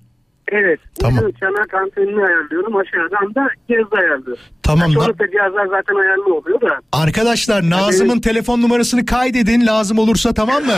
Evet. Tamam. Tamam. Çanak antenini ayarlıyorum. Aşağıdan da cihazı ayarlıyorum. Tamam Yani da- Sonrasında cihazlar zaten ayarlı oluyor da. Arkadaşlar Nazım'ın telefon numarasını kaydedin lazım olursa tamam mı?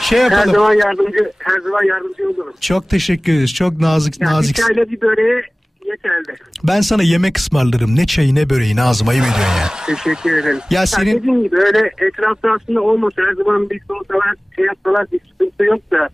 Şey Her yapalım. zaman yardımcı her zaman yardımcı olurum. Çok teşekkür ederiz. Çok nazik Yani bir nazik. çayla bir böreğe yeterli. Ben sana yemek ısmarlarım. Ne çayı ne böreği Nazım ayıp ediyorsun ya. Teşekkür ederim. Ya senin- dediğim gibi öyle etrafta aslında olmasa her zaman bir sorsalar şey yapsalar bir sıkıntı yok da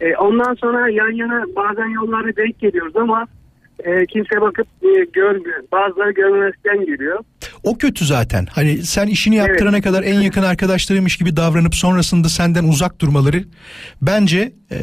e, ondan sonra yan yana bazen yollarda denk geliyoruz ama e, kimse bakıp e, görmüyor. Bazıları görmezden geliyor. O kötü zaten. Hani sen işini yaptırana kadar en yakın arkadaşlarıymış gibi davranıp sonrasında senden uzak durmaları bence e,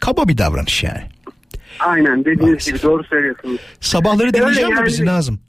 kaba bir davranış yani. Aynen dediğiniz Maalesef. gibi doğru söylüyorsunuz. Sabahları dinleyecek misin yani. bizi Nazım?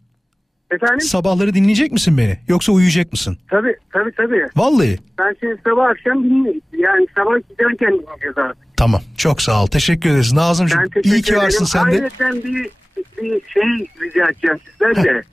Efendim? Sabahları dinleyecek misin beni? Yoksa uyuyacak mısın? Tabii tabii tabii. Vallahi. Ben şimdi sabah akşam dinleyeyim. Yani sabah giderken dinleyeceğiz artık. Tamam. Çok sağ ol. Teşekkür ederiz. Nazımcığım Ben teşekkür iyi ki varsın sen de. Ayrıca bir, bir şey rica edeceğim sizden de.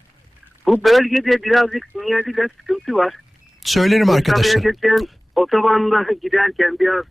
Bu bölgede birazcık sinyaliyle sıkıntı var. Söylerim arkadaşlar. Geçen otobanda giderken biraz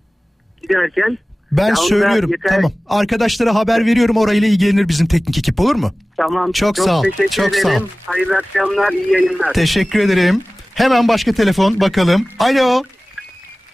giderken. Ben Ya söylüyorum. yeter- Tamam. Arkadaşlara haber veriyorum. Orayla ilgilenir bizim teknik ekip olur mu? Tamam. Çok sağ ol, Teşekkür çok ederim. sağ ol. Hayırlı akşamlar, iyi yayınlar. Teşekkür ederim. Hemen başka telefon bakalım. Alo. Alo.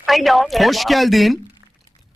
merhaba. Hoş geldin.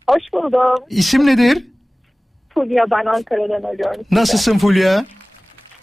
Hoş buldum. İsim nedir? Fulya ben Ankara'dan arıyorum. size. Nasılsın Fulya?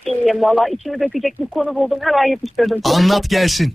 İyiyim valla. İçimi dökecek bir konu buldum. Hemen yapıştırdım. Anlat gelsin.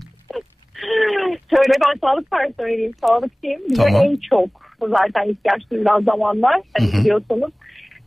Şöyle ben sağlık personeliyim. Sağlıkçıyım. Bize Tamam. en çok zaten ihtiyaç duyulan zamanlar. Hani biliyorsunuz.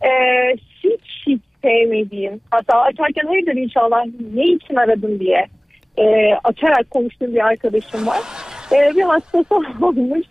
Ee, hiç hiç sevmediğim. Hatta açarken hayırdır inşallah ne için aradın diye. e, açarak konuştuğum bir arkadaşım var. E, bir hastası olmuş.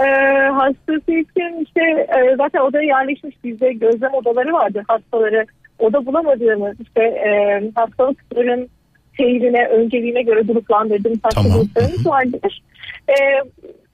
E, hastası için işte e, zaten odaya yerleşmiş bizde gözlem odaları vardır hastaları. Oda bulamadığımız işte e, hastalıkların seyrine, önceliğine göre gruplandırdığımız Tamam. hastalıklarımız vardır. E,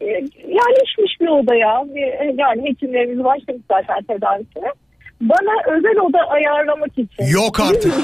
e, yerleşmiş bir odaya bir, yani hekimlerimiz başlamış zaten tedavisine. Bana özel oda ayarlamak için. Yok artık.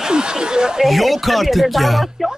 Yok artık ya.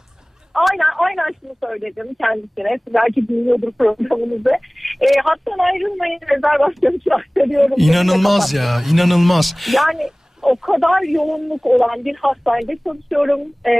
Aynen aynen şunu söyledim kendisine. Belki dinliyordur programımızı. E, hattan ayrılmayın rezervasyon aktarıyorum. İnanılmaz ya inanılmaz. Yani o kadar yoğunluk olan bir hastanede çalışıyorum. E,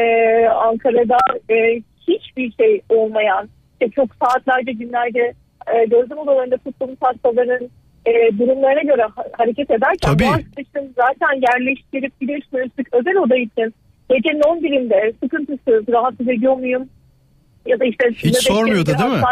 Ankara'da e, hiçbir şey olmayan, işte çok saatlerce günlerce e, gözlem odalarında tuttuğumuz hastaların e, durumlarına göre ha- hareket ederken Tabii. bu arkadaşım zaten yerleştirip bilirsiniz özel oda için gecenin 11'inde sıkıntısız rahatsız ediyor muyum? Ya da işte Hiç sormuyordu değil mi?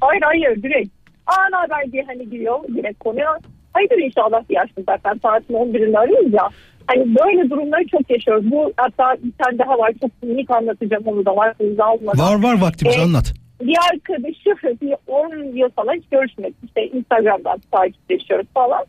Hayır hayır direkt. Aa ne haber diye hani giriyor direkt konuya. Hayırdır inşallah diye açtım zaten saatin 11'inde arıyoruz ya. Hani böyle durumları çok yaşıyoruz. Bu hatta bir tane daha var çok minik anlatacağım onu da var. Almadan. Var var vaktimiz E, anlat. bir arkadaşı bir 10 yıl falan hiç görüşmedik. İşte Instagram'dan takipleşiyoruz falan.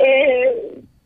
Ee,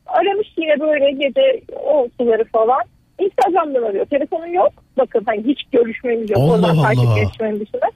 aramış yine böyle gece o suları falan. Instagram'dan arıyor. Telefonun yok. Bakın hani hiç görüşmemiz yok. Allah Oradan takipleşmenin dışında.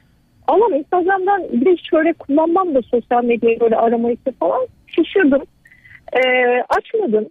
Ama Instagram'dan bir de hiç şöyle kullanmam da sosyal medyayı böyle aramayı falan. Şaşırdım. Ee, açmadım.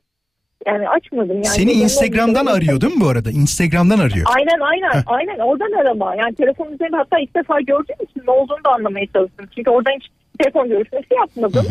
Yani açmadım. Yani Seni Instagram'dan 11'inde arıyor değil mi bu arada? Instagram'dan arıyor. Aynen aynen Heh. aynen oradan arama. Yani telefon üzerinde hatta ilk defa gördüğüm için ne olduğunu da anlamaya çalıştım. Çünkü oradan hiç telefon görüşmesi yapmadım.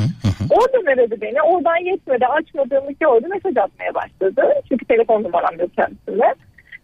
Oradan aradı beni. Oradan yetmedi. Açmadığımı gördü. Mesaj atmaya başladı. Çünkü telefon numaram yok kendisinde.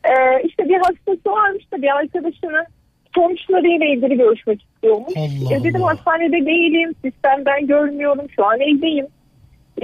Ee, işte bir hastası varmış da bir arkadaşının sonuçlarıyla ilgili görüşmek istiyormuş. Allah E dedim Allah. hastanede değilim. Sistemden görmüyorum. Şu an evdeyim.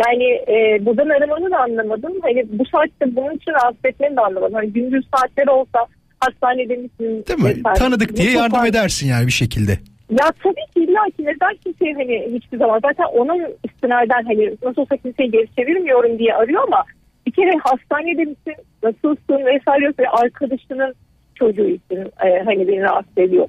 Yani e, buradan aramanı da anlamadım. Hani bu saatte bunun için rahatsız etmeni de anlamadım. Hani gündüz saatleri olsa hastanede misin? Değil mi? vesaire. Tanıdık diye yardım edersin yani bir şekilde. Ya tabii ki illa ki neden kimseye hani hiçbir zaman zaten onun istinaden hani nasıl olsa kimseyi geri çevirmiyorum diye arıyor ama bir kere hastanede misin nasılsın vesaire ve arkadaşının çocuğu için e, hani beni rahatsız ediyor.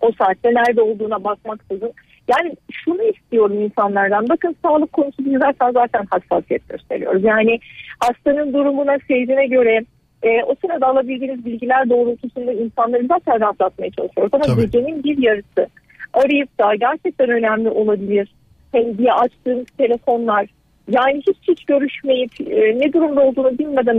O saatte nerede olduğuna bakmaksızın. Yani şunu istiyorum insanlardan. Bakın sağlık konusu biz zaten zaten hassasiyet gösteriyoruz. Yani hastanın durumuna, seyirine göre e, o sırada alabildiğiniz bilgiler doğrultusunda insanları zaten rahatlatmaya çalışıyoruz. Ama Tabii. gecenin bir yarısı arayıp da gerçekten önemli olabilir. Hani diye açtığınız telefonlar yani hiç hiç görüşmeyip e, ne durumda olduğunu bilmeden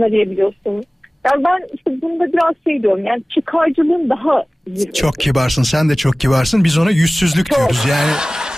arayabiliyorsunuz. Yani ben işte bunda biraz şey diyorum yani çıkarcılığın daha. Çok kibarsın sen de çok kibarsın. Biz ona yüzsüzlük Çok. diyoruz yani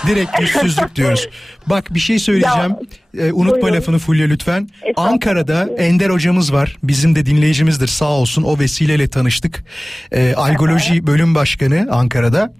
direkt yüzsüzlük diyoruz. Bak bir şey söyleyeceğim. Ee, unutma buyurun. lafını Fulya lütfen. Ankara'da Ender hocamız var. Bizim de dinleyicimizdir sağ olsun. O vesileyle tanıştık. Ee, algoloji bölüm başkanı Ankara'da.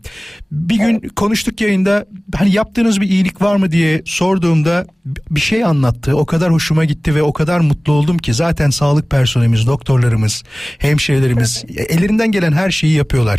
Bir gün konuştuk yayında hani yaptığınız bir iyilik var mı diye sorduğumda bir şey anlattı. O kadar hoşuma gitti ve o kadar mutlu oldum ki zaten sağlık personelimiz, doktorlarımız, hemşirelerimiz ellerinden gelen her şeyi yapıyorlar.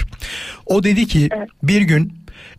O dedi ki bir gün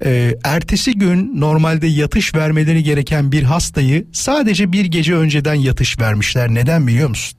e, ertesi gün normalde yatış vermeleri gereken bir hastayı sadece bir gece önceden yatış vermişler. Neden biliyor musun?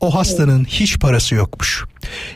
O hastanın hiç parası yokmuş.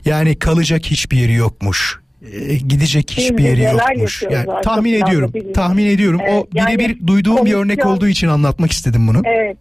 Yani kalacak hiçbir yeri yokmuş. E, gidecek hiçbir yeri yokmuş. Yani tahmin ediyorum. Tahmin ediyorum. o Evet, yani birebir duyduğum bir örnek olduğu için anlatmak istedim bunu. Evet.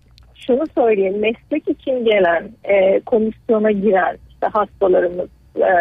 Şunu söyleyeyim. Meslek için gelen, e, komisyona giren işte hastalarımız, e,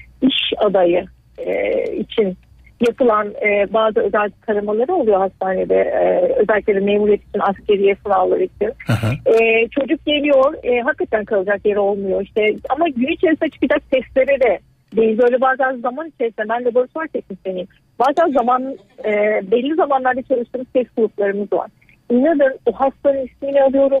iş adayı e, için yapılan e, bazı özel taramaları oluyor hastanede. E, özellikle de memuriyet için, askeriye sınavları için. Aha. E, çocuk geliyor, e, hakikaten kalacak yeri olmuyor. işte Ama gün içerisinde çıkacak testlere de değil. Böyle bazen zaman içerisinde, ben laboratuvar teknisyeniyim. Bazen zaman, e, belli zamanlarda çalıştığımız test gruplarımız var. İnanın o hastanın ismini alıyorum,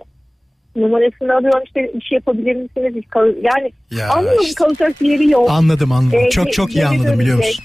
numarasını alıyorum işte iş yapabilir misiniz? Yani Ya anlıyorum işte. kalacak yeri yok. Anladım anladım. Ee, çok çok iyi anladım biliyor musun?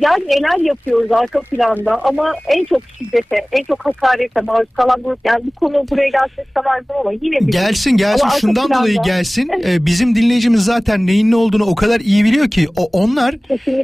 Ya neler yapıyoruz arka planda ama en çok şiddete, en çok hakarete maruz kalan grup. Yani bu konu buraya gelsin istemezdim ama yine bir Gelsin gelsin Ama şundan planda- dolayı gelsin. Ee, bizim dinleyicimiz zaten neyin ne olduğunu o kadar iyi biliyor ki o onlar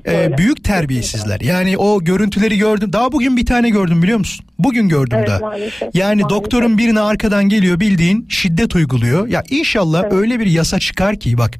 e, büyük terbiyesizler. Yani o görüntüleri gördüm. Daha bugün bir tane gördüm biliyor musun? Bugün gördüm Evet, da. maalesef, Yani maalesef. doktorun birine arkadan geliyor bildiğin şiddet uyguluyor. Ya inşallah Evet. öyle bir yasa çıkar ki bak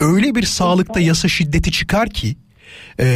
öyle bir sağlıkta yasa şiddeti çıkar ki e,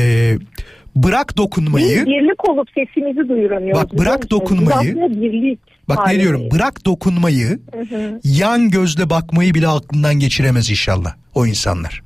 bırak dokunmayı Biz birlik olup sesimizi duyuramıyoruz. Bak, bırak dokunmayı. Biz aslında birlik bak ne diyorum bırak dokunmayı Hı hı. yan gözle bakmayı bile aklından geçiremez inşallah o insanlar.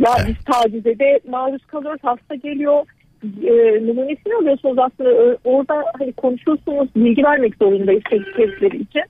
Ya biz tacize de maruz kalıyoruz. Hasta geliyor. E, numunesini alıyorsunuz aslında orada hani konuşuyorsunuz bilgi vermek zorundayız testleri için.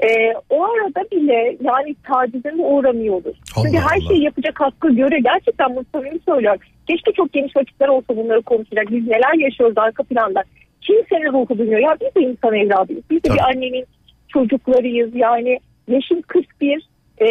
E, o arada bile yani tacize mi uğramıyoruz. Allah Çünkü her Allah. şeyi yapacak hakkı göre gerçekten bunu samimi söylüyorum. Keşke çok geniş vakitler olsa bunları konuşacak. Biz neler yaşıyoruz arka planda. Kimsenin ruhu duymuyor. Ya biz de insan evladıyız. Biz de Tabii. bir annenin çocuklarıyız. Yani yaşım 41. E,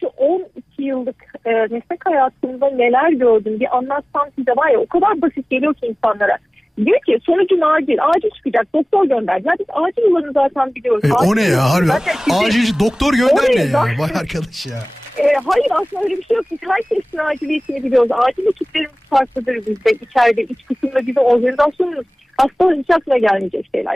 şu 12 yıllık e, meslek hayatımda neler gördüm bir anlatsam size var ya o kadar basit geliyor ki insanlara. Diyor ki sonucun acil, acil çıkacak doktor gönder. Ya biz acil yıllarını zaten biliyoruz. E, o ne ya harbi? Acil doktor gönder ne ya? Vay arkadaş ya. e, hayır aslında öyle bir şey yok. Biz herkesin aciliyetini biliyoruz. Acil ekiplerimiz farklıdır bizde. İçeride iç kısımda bizim organizasyonumuz hastaların hiç aklına gelmeyecek şeyler.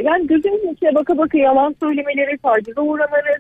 Yani gözümüzün içine baka baka yalan söylemeleri, tacize uğramaları,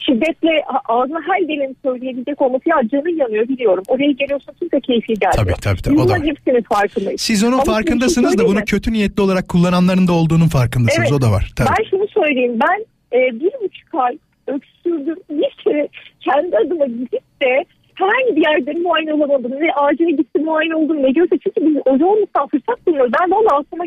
şiddetle ağzına her geleni söyleyebilecek olması ya canın yanıyor biliyorum. Oraya geliyorsun kimse keyfi gelmiyor. Tabii, tabii, tabii, o da hepsinin farkındayız. Siz onun Ama şunu farkındasınız da bunu kötü niyetli olarak kullananların da olduğunun farkındasınız. Evet. O da var. Tabii. Ben şunu söyleyeyim. Ben e, bir buçuk ay öksürdüm. Bir kere kendi adıma gidip de herhangi bir yerde muayene olamadım. Ne acile gittim muayene oldum ne görse. Çünkü biz o yoğunluktan fırsat bulmuyoruz. Ben valla aklıma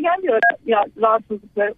gelmiyor ya rahatsızlıklarım.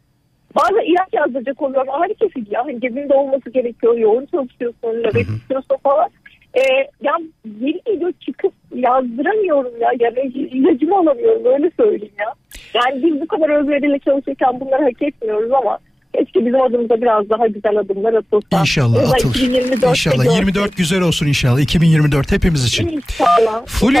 Bazen ilaç yazdıracak oluyorum. Ağrı kesici ya. Hani cebinde olması gerekiyor. Yoğun çalışıyorsun, nöbet tutuyorsun falan. Ee, ya yeri geliyor çıkıp yazdıramıyorum ya. Ya ilacımı alamıyorum öyle söyleyeyim ya. Yani biz bu kadar özveriyle çalışırken bunları hak etmiyoruz ama keşke bizim adımıza biraz daha güzel adımlar atılsa. İnşallah atılır. 2024'te İnşallah görsek. 24 güzel olsun inşallah. 2024 hepimiz için. İnşallah. Fulya.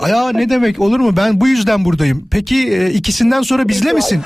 Aldım. ya ne demek olur mu? Ben bu yüzden buradayım. Peki e, ikisinden sonra bizle misin?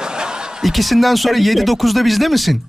İkisinden sonra Tabii ki. 7-9'da bizde misin?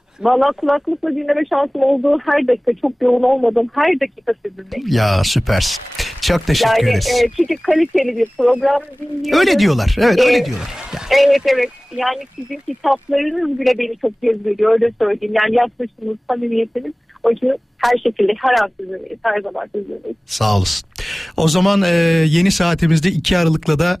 Valla kulaklıkla dinleme şansım olduğu her dakika çok yoğun olmadım. Her dakika sizinleyim. Ya süpersin. Çok teşekkür Yani ederiz. e, çünkü kaliteli bir program dinliyoruz. öyle diyorlar. Evet öyle e, diyorlar. Ya, Evet evet. Yani sizin kitaplarınız bile beni çok cezbediyor öyle söyleyeyim. Yani yaklaşımınız, samimiyetiniz. O yüzden her şekilde her an sizinleyiz. Her zaman sizinleyiz. sağ olasın. O zaman e, yeni saatimizde 2 Aralık'la da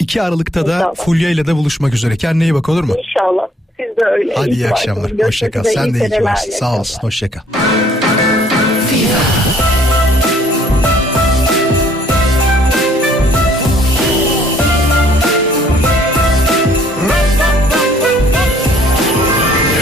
2 Aralık'ta da İnşallah. Fulya ile de buluşmak üzere. Kendine iyi bak olur mu? İnşallah. Siz de öyle. Hadi iyi ki akşamlar. varsınız. Hoşça kal. Görüşmek Sen de iyi ki varsın. iyi Sağ akşamlar. olasın. Hoşça kal.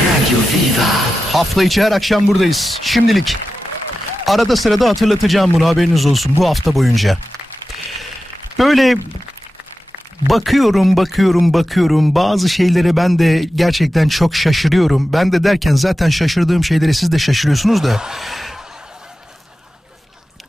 Radio Viva. Hafta içi her akşam buradayız. Şimdilik arada sırada hatırlatacağım bunu haberiniz olsun bu hafta boyunca. Böyle bakıyorum bakıyorum bakıyorum bazı şeylere ben de gerçekten çok şaşırıyorum. Ben de derken zaten şaşırdığım şeylere siz de şaşırıyorsunuz da.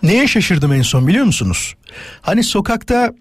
Neye şaşırdım en son biliyor musunuz? Hani sokakta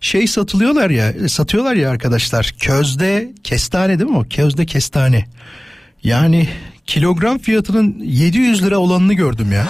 şey satılıyorlar ya satıyorlar ya arkadaşlar közde kestane değil mi o közde kestane. Yani kilogram fiyatının 700 lira olanını gördüm ya.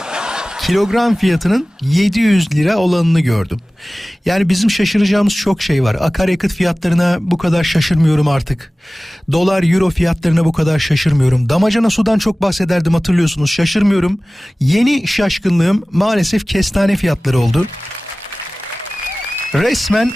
Kilogram fiyatının 700 lira olanını gördüm. Yani bizim şaşıracağımız çok şey var. Akaryakıt fiyatlarına bu kadar şaşırmıyorum artık. Dolar, euro fiyatlarına bu kadar şaşırmıyorum. Damacana sudan çok bahsederdim hatırlıyorsunuz. Şaşırmıyorum. Yeni şaşkınlığım maalesef kestane fiyatları oldu. Resmen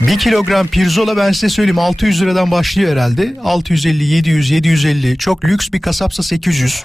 bir kilogram pirzola ben size söyleyeyim 600 liradan başlıyor herhalde. 650, 700, 750 çok lüks bir kasapsa 800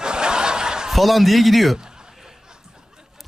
falan diye gidiyor.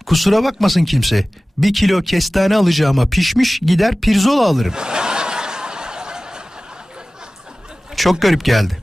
Kusura bakmasın kimse. Bir kilo kestane alacağıma pişmiş gider pirzola alırım. Çok garip geldi.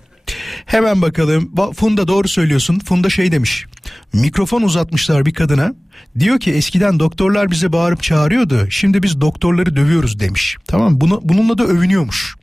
Hemen bakalım. Ba- Funda doğru söylüyorsun. Funda şey demiş. Mikrofon uzatmışlar bir kadına. Diyor ki eskiden doktorlar bize bağırıp çağırıyordu. Şimdi biz doktorları dövüyoruz demiş. Tamam bunu bununla da övünüyormuş.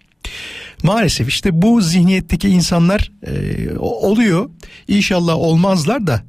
Maalesef işte bu zihniyetteki insanlar e, oluyor. İnşallah olmazlar da.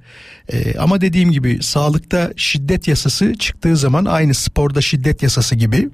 E, ama dediğim gibi sağlıkta şiddet yasası çıktığı zaman aynı sporda şiddet yasası gibi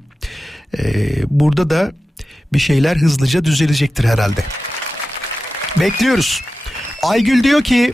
e, burada da bir şeyler hızlıca düzelecektir herhalde. Bekliyoruz. Aygül diyor ki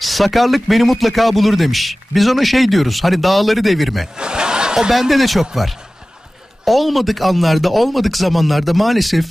sakarlık beni mutlaka bulur demiş. Biz ona şey diyoruz hani dağları devirme. O bende de çok var. Olmadık anlarda olmadık zamanlarda maalesef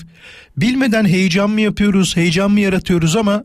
bilmeden heyecan mı yapıyoruz heyecan mı yaratıyoruz ama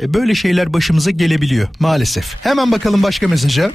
e, böyle şeyler başımıza gelebiliyor maalesef. Hemen bakalım başka mesaja.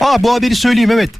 Aa bu haberi söyleyeyim evet.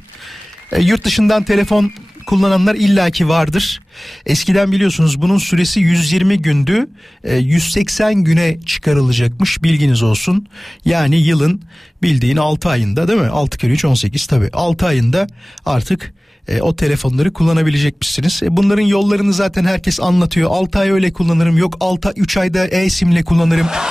E, yurt dışından telefon kullananlar illaki vardır. Eskiden biliyorsunuz bunun süresi 120 gündü. E, 180 güne çıkarılacakmış bilginiz olsun. Yani yılın bildiğin 6 ayında değil mi? 6 kere 3 18 tabii. 6 ayında artık e, o telefonları kullanabilecekmişsiniz. E, bunların yollarını zaten herkes anlatıyor. 6 ay öyle kullanırım. Yok 6 3 ayda e-simle kullanırım.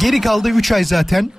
Geri kaldı 3 ay zaten.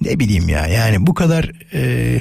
Ne bileyim ya yani bu kadar e,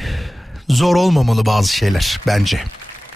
zor olmamalı bazı şeyler bence.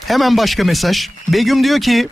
Hemen başka mesaj. Begüm diyor ki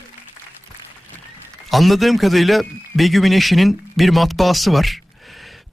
anladığım kadarıyla Begüm'ün eşinin bir matbaası var.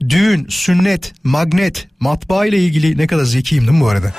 Düğün, sünnet, magnet, matbaa ile ilgili ne kadar zekiyim değil mi bu arada?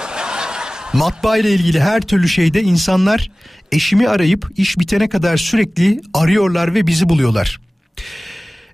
Matbaa ile ilgili her türlü şeyde insanlar eşimi arayıp iş bitene kadar sürekli arıyorlar ve bizi buluyorlar.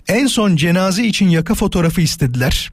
En son cenaze için yaka fotoğrafı istediler.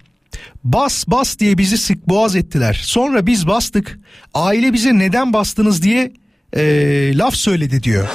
Bas bas diye bizi sık boğaz ettiler. Sonra biz bastık. Aile bize neden bastınız diye ee, laf söyledi diyor.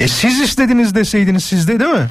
E siz istediniz deseydiniz sizde değil mi?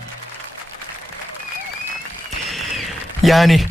Yani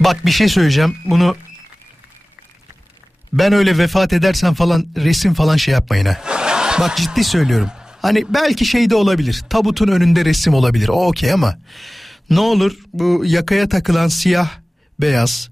bak bir şey söyleyeceğim. Bunu ben öyle vefat edersem falan resim falan şey yapmayın ha. Bak ciddi söylüyorum. Hani belki şey de olabilir. Tabutun önünde resim olabilir. O okey ama ne olur bu yakaya takılan siyah beyaz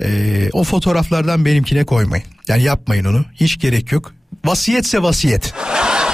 e, o fotoğraflardan benimkine koymayın. Yani yapmayın onu. Hiç gerek yok. Vasiyetse vasiyet.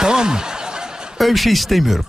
tamam mı? Öyle bir şey istemiyorum.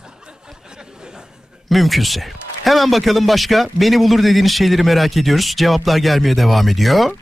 Mümkünse. Hemen bakalım başka beni bulur dediğiniz şeyleri merak ediyoruz. Cevaplar gelmeye devam ediyor.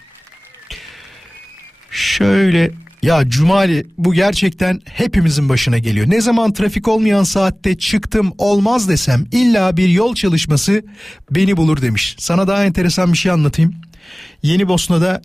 Şöyle ya Cumali bu gerçekten hepimizin başına geliyor. Ne zaman trafik olmayan saatte çıktım olmaz desem illa bir yol çalışması beni bulur demiş. Sana daha enteresan bir şey anlatayım. Yeni Bosna'da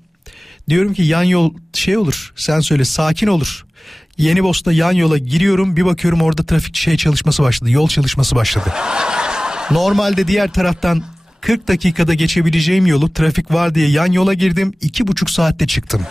diyorum ki yan yol şey olur sen söyle sakin olur. Yeni Bosna yan yola giriyorum bir bakıyorum orada trafik şey çalışması başladı yol çalışması başladı. Normalde diğer taraftan 40 dakikada geçebileceğim yolu trafik var diye yan yola girdim iki buçuk saatte çıktım.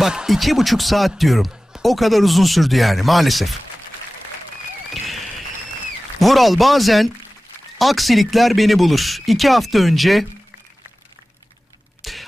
Bak iki buçuk saat diyorum. O kadar uzun sürdü yani maalesef. Vural bazen aksilikler beni bulur. İki hafta önce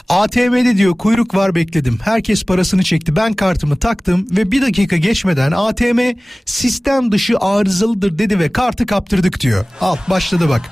ATM'de diyor kuyruk var bekledim. Herkes parasını çekti. Ben kartımı taktım ve bir dakika geçmeden ATM sistem dışı arızalıdır dedi ve kartı kaptırdık diyor. Al başladı bak.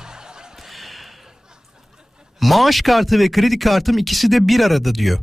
Maaş kartı ve kredi kartım ikisi de bir arada diyor.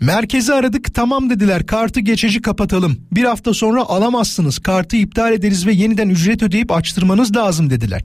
Merkezi aradık tamam dediler kartı geçici kapatalım. Bir hafta sonra alamazsınız kartı iptal ederiz ve yeniden ücret ödeyip açtırmanız lazım dediler.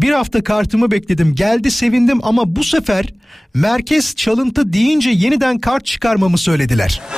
Bir hafta kartımı bekledim geldi sevindim ama bu sefer merkez çalıntı deyince yeniden kart çıkarmamı söylediler.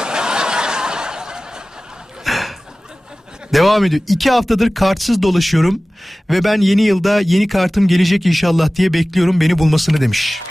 Devam ediyor. İki haftadır kartsız dolaşıyorum ve ben yeni yılda yeni kartım gelecek inşallah diye bekliyorum beni bulmasını demiş.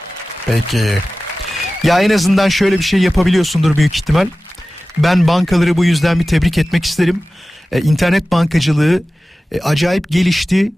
Peki. Ya en azından şöyle bir şey yapabiliyorsundur büyük ihtimal. Ben bankaları bu yüzden bir tebrik etmek isterim. Ee, internet bankacılığı e, acayip gelişti.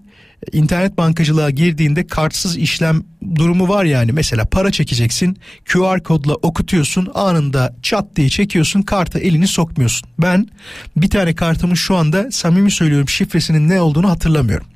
İnternet bankacılığa girdiğinde kartsız işlem durumu var yani. Mesela para çekeceksin QR kodla okutuyorsun anında çat diye çekiyorsun karta elini sokmuyorsun. Ben bir tane kartımın şu anda samimi söylüyorum şifresinin ne olduğunu hatırlamıyorum.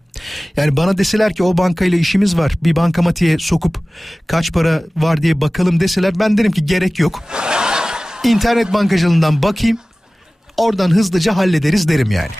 Yani bana deseler ki o bankayla işimiz var bir bankamatiğe sokup kaç para var diye bakalım deseler ben derim ki gerek yok. İnternet bankacılığından bakayım oradan hızlıca hallederiz derim yani.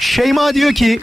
Şeyma diyor ki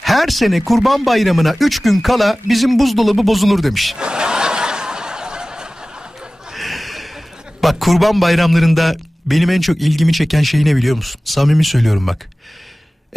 her sene kurban bayramına 3 gün kala bizim buzdolabı bozulur demiş. bak kurban bayramlarında benim en çok ilgimi çeken şey ne biliyor musun? Samimi söylüyorum bak.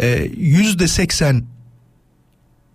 Ee, yüzde seksen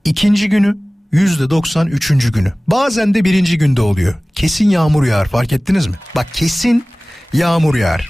ikinci günü yüzde doksan üçüncü günü. Bazen de birinci günde oluyor. Kesin yağmur yağar fark ettiniz mi? Bak kesin yağmur yağar.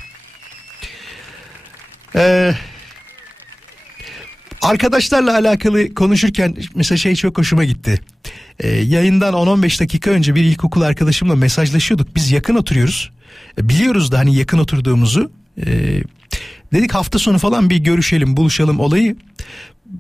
Ee, arkadaşlarla alakalı konuşurken mesela şey çok hoşuma gitti. Ee, yayından 10-15 dakika önce bir ilkokul arkadaşımla mesajlaşıyorduk. Biz yakın oturuyoruz. Ee, biliyoruz da hani yakın oturduğumuzu. Ee, dedik hafta sonu falan bir görüşelim buluşalım olayı.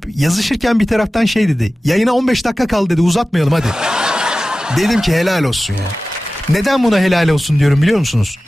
Yazışırken bir taraftan şey dedi. Yayına 15 dakika kaldı dedi uzatmayalım hadi. Dedim ki helal olsun ya. Neden buna helal olsun diyorum biliyor musunuz?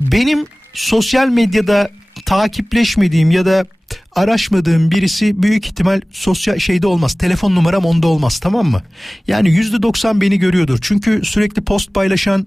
Benim sosyal medyada takipleşmediğim ya da araşmadığım birisi büyük ihtimal sosyal şeyde olmaz. Telefon numaram onda olmaz tamam mı? Yani yüzde doksan beni görüyordur. Çünkü sürekli post paylaşan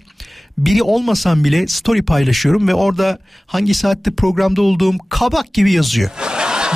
biri olmasam bile story paylaşıyorum ve orada hangi saatte programda olduğum kabak gibi yazıyor.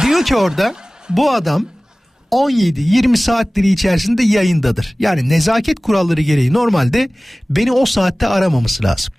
Diyor ki orada bu adam 17-20 saatleri içerisinde yayındadır. Yani nezaket kuralları gereği normalde beni o saatte aramaması lazım.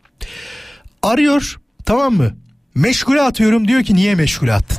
Arıyor tamam mı? Meşgule atıyorum diyor ki niye meşgule attın?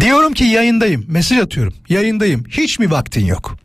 Diyorum ki yayındayım. Mesaj atıyorum. Yayındayım. Hiç mi vaktin yok?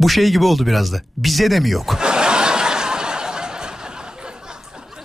Bu şey gibi oldu biraz da. Bize de mi yok?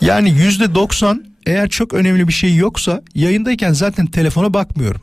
Yani yüzde doksan eğer çok önemli bir şey yoksa yayındayken zaten telefona bakmıyorum.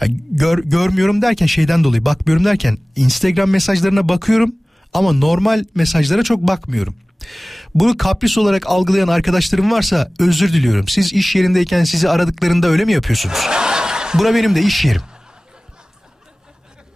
Yani gör, görmüyorum derken şeyden dolayı bakmıyorum derken Instagram mesajlarına bakıyorum ama normal mesajlara çok bakmıyorum. Bunu kapris olarak algılayan arkadaşlarım varsa özür diliyorum. Siz iş yerindeyken sizi aradıklarında öyle mi yapıyorsunuz? Bura benim de iş yerim.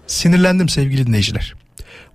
Sinirlendim sevgili dinleyiciler.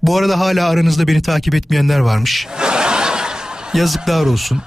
Bu arada hala aranızda beni takip etmeyenler varmış. Yazıklar olsun.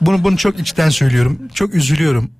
Bunu bunu çok içten söylüyorum. Çok üzülüyorum.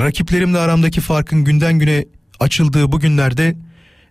Rakiplerimle aramdaki farkın günden güne açıldığı bu günlerde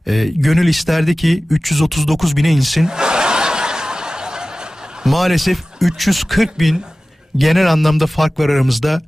e, gönül isterdi ki 339 bine insin. Maalesef 340 bin genel anlamda fark var aramızda.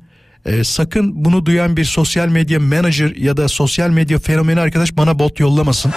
Ee, sakın bunu duyan bir sosyal medya manager ya da sosyal medya fenomeni arkadaş bana bot yollamasın.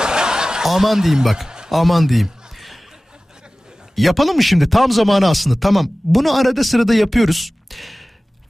aman diyeyim bak aman diyeyim. Yapalım mı şimdi tam zamanı aslında tamam bunu arada sırada yapıyoruz.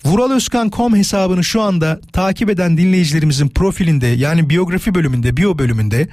Vuralözkan.com hesabını şu anda takip eden dinleyicilerimizin profilinde yani biyografi bölümünde, biyo bölümünde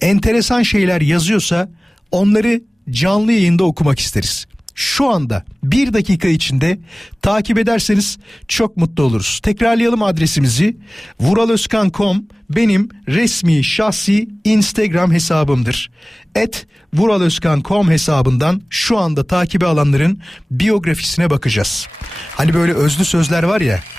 enteresan şeyler yazıyorsa onları canlı yayında okumak isteriz. Şu anda bir dakika içinde takip ederseniz çok mutlu oluruz. Tekrarlayalım adresimizi. Vuralözkan.com benim resmi şahsi Instagram hesabımdır. Et vuralözkan.com hesabından şu anda takibi alanların biyografisine bakacağız. Hani böyle özlü sözler var ya.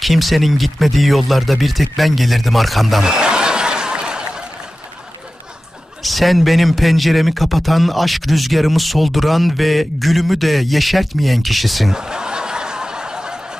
Kimsenin gitmediği yollarda bir tek ben gelirdim arkandan. Sen benim penceremi kapatan, aşk rüzgarımı solduran ve gülümü de yeşertmeyen kişisin.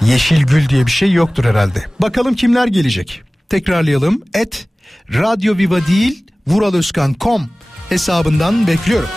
Yeşil gül diye bir şey yoktur herhalde. Bakalım kimler gelecek. Tekrarlayalım. Et Radyo Viva değil vuraloskan.com hesabından bekliyorum.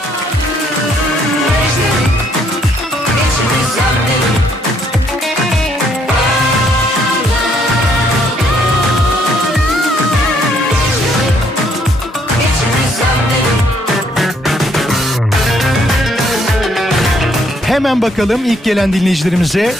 Hemen bakalım ilk gelen dinleyicilerimize.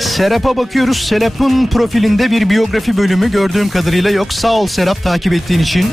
Serap'a bakıyoruz. Serap'ın profilinde bir biyografi bölümü gördüğüm kadarıyla yok. Sağ ol Serap takip ettiğin için.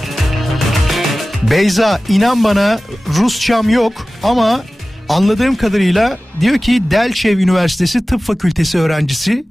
Beyza inan bana Rusçam yok ama anladığım kadarıyla diyor ki Delçev Üniversitesi Tıp Fakültesi öğrencisi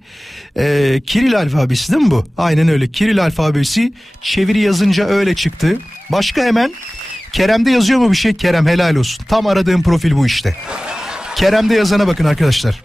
e, Kiril alfabesi değil mi bu? Aynen öyle Kiril alfabesi çeviri yazınca öyle çıktı. Başka hemen Kerem'de yazıyor mu bir şey? Kerem helal olsun. Tam aradığım profil bu işte. Kerem'de yazana bakın arkadaşlar.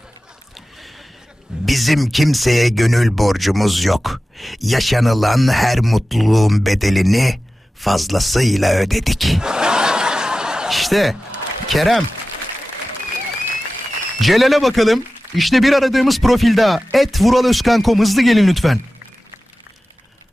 Bizim kimseye gönül borcumuz yok. Yaşanılan her mutluluğun bedelini fazlasıyla ödedik. İşte Kerem. Celal'e bakalım. İşte bir aradığımız profilde et vuraloskan.com hızlı gelin lütfen.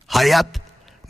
Hayat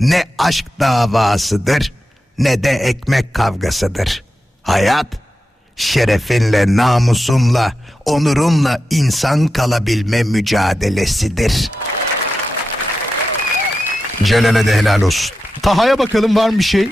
ne aşk davasıdır ne de ekmek kavgasıdır. Hayat şerefinle, namusunla, onurunla insan kalabilme mücadelesidir. Celal'e de helal olsun. Taha'ya bakalım var mı bir şey?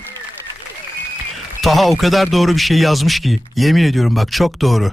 Taha o kadar doğru bir şey yazmış ki yemin ediyorum bak çok doğru.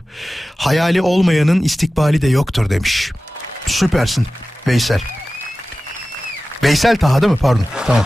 Hayali olmayanın istikbali de yoktur demiş. Süpersin Veysel. Veysel Taha değil mi? Pardon. Tamam.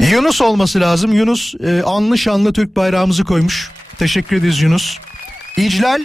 Yunus olması lazım. Yunus e, anlı şanlı Türk bayrağımızı koymuş. Teşekkür ederiz Yunus. İclal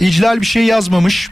İclal bir şey yazmamış.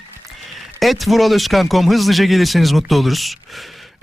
Et vuraloskan.com hızlıca gelirseniz mutlu oluruz.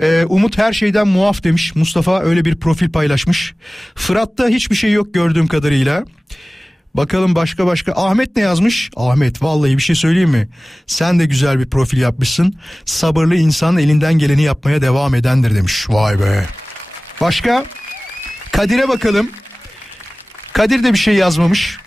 Ee, Umut her şeyden muaf demiş. Mustafa öyle bir profil paylaşmış. Fırat'ta hiçbir şey yok gördüğüm kadarıyla. Bakalım başka başka. Ahmet ne yazmış? Ahmet vallahi bir şey söyleyeyim mi? Sen de güzel bir profil yapmışsın. Sabırlı insan elinden geleni yapmaya devam edendir demiş. Vay be. Başka? Kadir'e bakalım. Kadir de bir şey yazmamış.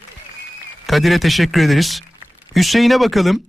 Kadir'e teşekkür ederiz. Hüseyin'e bakalım.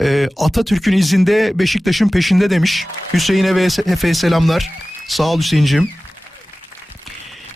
Ee, Atatürk'ün izinde Beşiktaş'ın peşinde demiş. Hüseyin'e ve Efe'ye selamlar. Sağ ol Hüseyin'cim.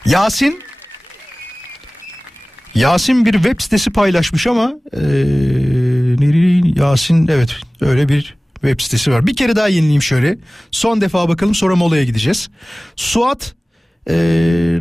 Yasin Yasin bir web sitesi paylaşmış ama ee, Yasin evet öyle bir web sitesi var. Bir kere daha yenileyim şöyle. Son defa bakalım sonra molaya gideceğiz. Suat ee,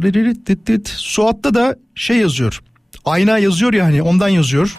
Suat'ta da şey yazıyor. Ayna yazıyor ya hani ondan yazıyor.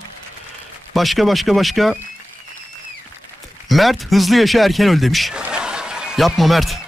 Başka başka başka. Mert hızlı yaşa erken öl demiş. Yapma Mert.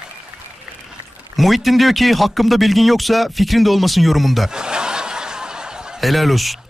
Muhittin diyor ki hakkımda bilgin yoksa fikrin de olmasın yorumunda. Helal olsun.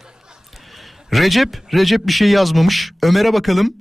Recep, Recep bir şey yazmamış. Ömer'e bakalım.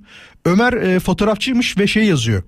Ömer e, fotoğrafçıymış ve şey yazıyor.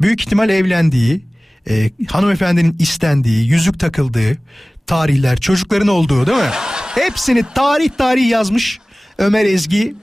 Büyük ihtimal evlendiği, e, hanımefendinin istendiği, yüzük takıldığı tarihler, çocukların olduğu değil mi? Hepsini tarih tarih yazmış Ömer Ezgi.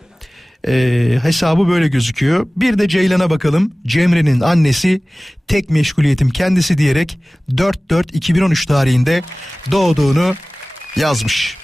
E, hesabı böyle gözüküyor. Bir de Ceylan'a bakalım. Cemre'nin annesi tek meşguliyetim kendisi diyerek 4-4-2013 tarihinde doğduğunu yazmış.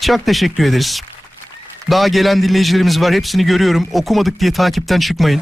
Çok teşekkür ederiz. Daha gelen dinleyicilerimiz var hepsini görüyorum. Okumadık diye takipten çıkmayın.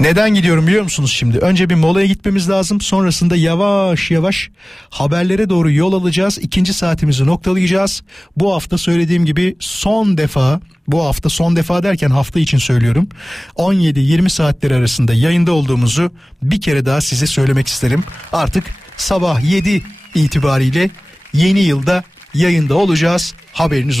Neden gidiyorum biliyor musunuz şimdi? Önce bir molaya gitmemiz lazım. Sonrasında yavaş yavaş haberlere doğru yol alacağız. İkinci saatimizi noktalayacağız. Bu hafta söylediğim gibi son defa bu hafta son defa derken hafta için söylüyorum. 17-20 saatler arasında yayında olduğumuzu bir kere daha size söylemek isterim. Artık sabah 7 itibariyle yeni yılda yayında olacağız. Haberiniz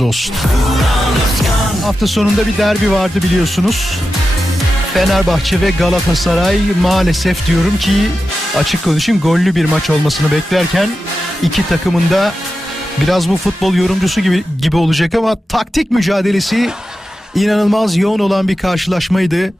olsun. Hafta sonunda bir derbi vardı biliyorsunuz. Fenerbahçe ve Galatasaray maalesef diyorum ki açık konuşayım gollü bir maç olmasını beklerken iki takımında biraz bu futbol yorumcusu gibi gibi olacak ama taktik mücadelesi inanılmaz yoğun olan bir karşılaşmaydı.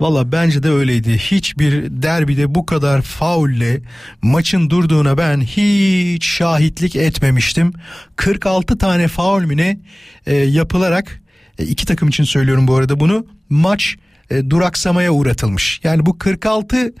Valla bence de öyleydi. Hiçbir derbide bu kadar faulle maçın durduğuna ben hiç şahitlik etmemiştim. 46 tane faul mü ne e, yapılarak e, iki takım için söylüyorum bu arada bunu. Maç e, duraksamaya uğratılmış. Yani bu 46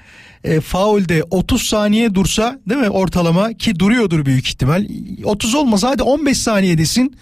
e, faulde 30 saniye dursa değil mi ortalama ki duruyordur büyük ihtimal. 30 olmaz hadi 15 saniye desin.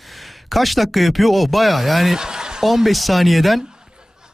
Kaç dakika yapıyor? O baya yani 15 saniyeden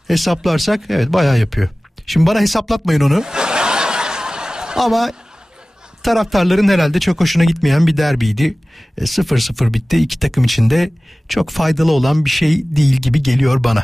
hesaplarsak evet baya yapıyor. Şimdi bana hesaplatmayın onu. Ama taraftarların herhalde çok hoşuna gitmeyen bir derbiydi. 0-0 bitti. İki takım içinde çok faydalı olan bir şey değil gibi geliyor bana.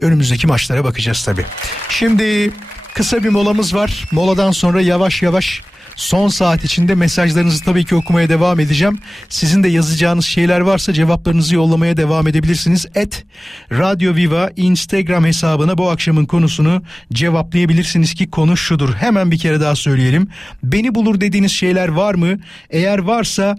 Önümüzdeki maçlara bakacağız tabii. Şimdi kısa bir molamız var. Moladan sonra yavaş yavaş Son saat içinde mesajlarınızı tabii ki okumaya devam edeceğim. Sizin de yazacağınız şeyler varsa cevaplarınızı yollamaya devam edebilirsiniz. Et Radyo Viva Instagram hesabına bu akşamın konusunu cevaplayabilirsiniz ki konu şudur. Hemen bir kere daha söyleyelim. Beni bulur dediğiniz şeyler var mı? Eğer varsa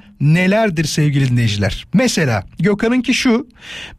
nelerdir sevgili dinleyiciler? Mesela Gökhan'ınki şu.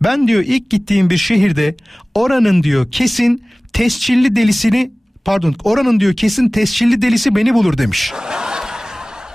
Ben diyor ilk gittiğim bir şehirde oranın diyor kesin tescilli delisini pardon oranın diyor kesin tescilli delisi beni bulur demiş.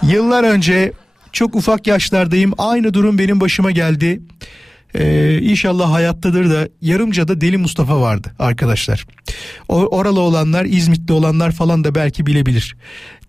Yıllar önce çok ufak yaşlardayım aynı durum benim başıma geldi. Ee, inşallah hayattadır da Yarımca'da Deli Mustafa vardı arkadaşlar. O, oralı olanlar İzmit'te olanlar falan da belki bilebilir.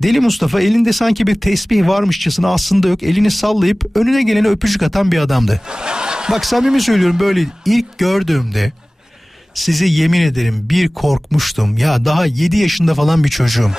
Deli Mustafa elinde sanki bir tesbih varmışçasına aslında yok elini sallayıp önüne gelene öpücük atan bir adamdı. Bak samimi söylüyorum böyle ilk gördüğümde Size yemin ederim bir korkmuştum. Ya daha 7 yaşında falan bir çocuğum.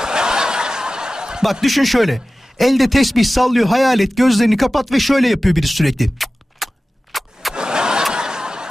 Bak düşün şöyle. Elde tesbih sallıyor hayal et gözlerini kapat ve şöyle yapıyor biri sürekli.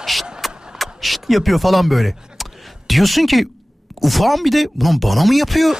Şşt, şşt yapıyor falan böyle. Diyorsun ki ufağım bir de ulan bana mı yapıyor?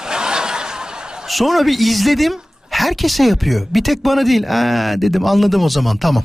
Sonra bir izledim herkese yapıyor. Bir tek bana değil. Aa, dedim anladım o zaman tamam.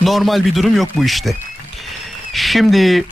Normal bir durum yok bu işte. Şimdi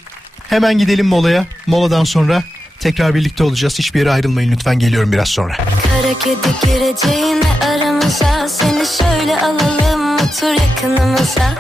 Hemen gidelim molaya. Moladan sonra tekrar birlikte olacağız. Hiçbir yere ayrılmayın lütfen. Geliyorum biraz sonra. Kara kedi gireceğine aramıza seni şöyle alalım otur yakınımıza.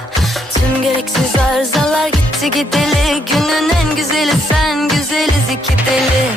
Tüm gereksiz arızalar gitti gideli günün en güzeli sen güzeliz iki deli.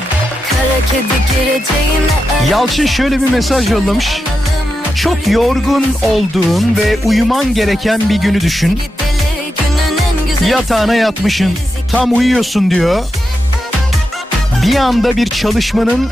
Kara kedi gireceğine Yalçın şöyle bir mesaj yollamış. Çok yorgun olduğun ve uyuman gereken bir günü düşün. Yatağına yatmışsın tam uyuyorsun diyor. Bir anda bir çalışmanın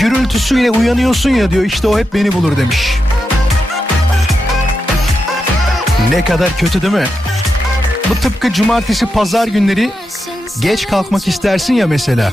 gürültüsüyle uyanıyorsun ya diyor işte o hep beni bulur demiş. Ne kadar kötü değil mi? Bu tıpkı cumartesi pazar günleri Geç kalkmak istersin ya mesela.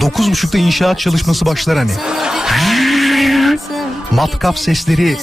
9.30'da inşaat çalışması başlar hani. Matkap sesleri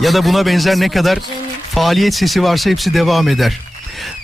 ya da buna benzer ne kadar faaliyet sesi varsa hepsi devam eder.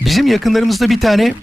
Bizim yakınlarımızda bir tane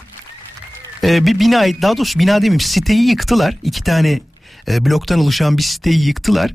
e, bir bina daha doğrusu bina demeyeyim siteyi yıktılar. İki tane e, bloktan oluşan bir siteyi yıktılar.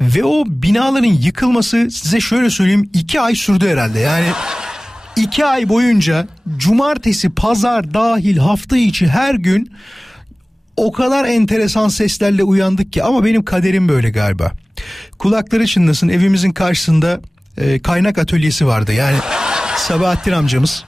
Ve o binaların yıkılması size şöyle söyleyeyim iki ay sürdü herhalde. Yani iki ay boyunca cumartesi pazar dahil hafta içi her gün o kadar enteresan seslerle uyandık ki ama benim kaderim böyle galiba. Kulakları çınlasın evimizin karşısında e, kaynak atölyesi vardı. Yani Sabahattin amcamız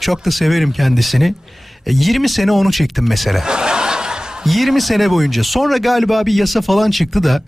çok da severim kendisini. E, 20 sene onu çektim mesela. 20 sene boyunca. Sonra galiba bir yasa falan çıktı da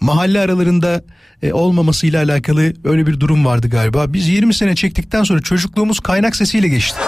mahalle aralarında e, olmamasıyla alakalı öyle bir durum vardı galiba. Biz 20 sene çektikten sonra çocukluğumuz kaynak sesiyle geçti.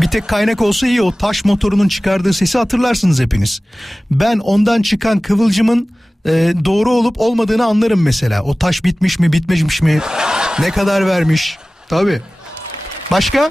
Bir tek kaynak olsa iyi o taş motorunun çıkardığı sesi hatırlarsınız hepiniz. Ben ondan çıkan kıvılcımın e, doğru olup olmadığını anlarım mesela. O taş bitmiş mi bitmemiş mi ne kadar vermiş. Tabi. Başka?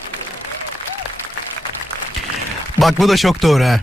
Bak bu da çok doğru ha.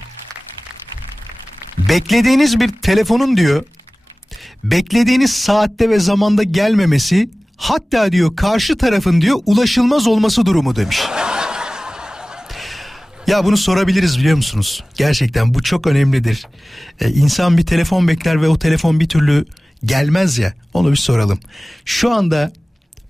Beklediğiniz bir telefonun diyor beklediğiniz saatte ve zamanda gelmemesi hatta diyor karşı tarafın diyor ulaşılmaz olması durumu demiş. Ya bunu sorabiliriz biliyor musunuz? Gerçekten bu çok önemlidir. Ee, insan bir telefon bekler ve o telefon bir türlü gelmez ya. Onu bir soralım. Şu anda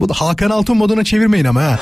bu da Hakan Altun moduna çevirmeyin ama ha.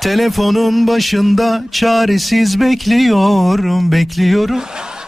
Telefonun başında çaresiz bekliyorum, bekliyorum.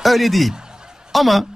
Öyle değil. Ama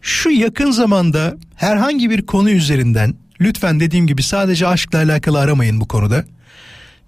şu yakın zamanda herhangi bir konu üzerinden lütfen dediğim gibi sadece aşkla alakalı aramayın bu konuda.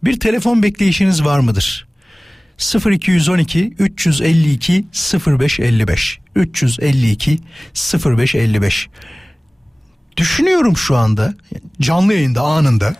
Bir telefon bekleyişiniz var mıdır? 0212 352 0555 352 0555 Düşünüyorum şu anda canlı yayında anında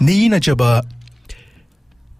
neyin acaba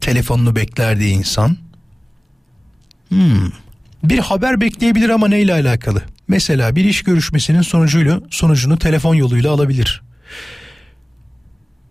telefonunu beklerdi insan? Hmm. Bir haber bekleyebilir ama neyle alakalı? Mesela bir iş görüşmesinin sonucuyla sonucunu telefon yoluyla alabilir.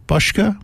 Başka?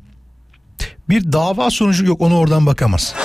Bir dava sonucu yok onu oradan bakamaz.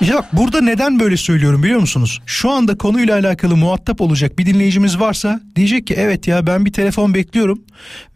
İşte bak burada neden böyle söylüyorum biliyor musunuz? Şu anda konuyla alakalı muhatap olacak bir dinleyicimiz varsa diyecek ki evet ya ben bir telefon bekliyorum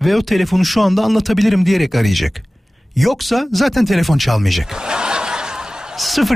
ve o telefonu şu anda anlatabilirim diyerek arayacak. Yoksa zaten telefon çalmayacak.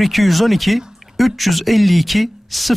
0212 352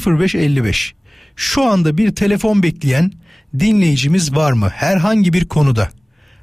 0555 Şu anda bir telefon bekleyen dinleyicimiz var mı herhangi bir konuda?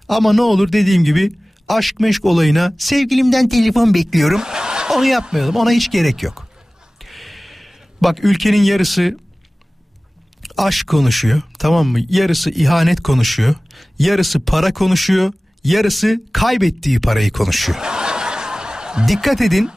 Ama ne olur dediğim gibi aşk meşk olayına sevgilimden telefon bekliyorum. Onu yapmayalım ona hiç gerek yok. Bak ülkenin yarısı aşk konuşuyor tamam mı? Yarısı ihanet konuşuyor. Yarısı para konuşuyor. Yarısı kaybettiği parayı konuşuyor. Dikkat edin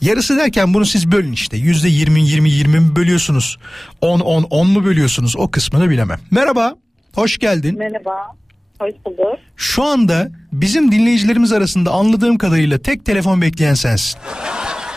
Yarısı derken bunu siz bölün işte. Yüzde yirmi, yirmi, yirmi mi bölüyorsunuz? On, on, on mu bölüyorsunuz? O kısmını bilemem. Merhaba, hoş geldin. Merhaba, hoş bulduk. Şu anda bizim dinleyicilerimiz arasında anladığım kadarıyla tek telefon bekleyen sensin.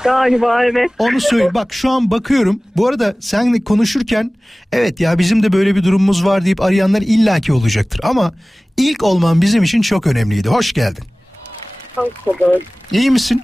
Galiba evet. Onu söyle. Bak şu an bakıyorum. Bu arada seninle konuşurken evet ya bizim de böyle bir durumumuz var deyip arayanlar illaki olacaktır. Ama ilk olman bizim için çok önemliydi. Hoş geldin. Hoş bulduk. İyi misin?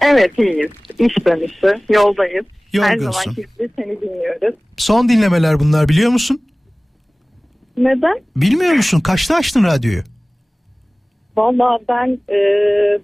Evet iyiyiz. İş dönüşü. Yoldayız. Her Yorgunsun. zaman gibi seni dinliyoruz. Son dinlemeler bunlar biliyor musun? Neden? Bilmiyor musun? Kaçta açtın radyoyu? Valla ben e,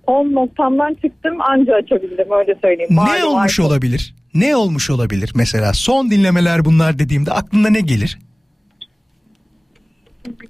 son noktamdan çıktım anca açabildim öyle söyleyeyim. Ne Malum olmuş artık. olabilir? Ne olmuş olabilir mesela? Son dinlemeler bunlar dediğimde aklına ne gelir?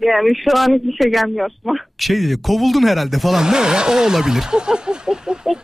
Yani şu an hiçbir şey gelmiyor. Şey diyor, kovuldun herhalde falan mi? ya? O olabilir.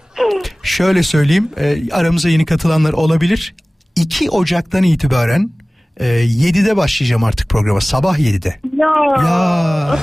Şöyle söyleyeyim e, aramıza yeni katılanlar olabilir. 2 Ocak'tan itibaren e, 7'de başlayacağım artık programa sabah 7'de. Ya. Ya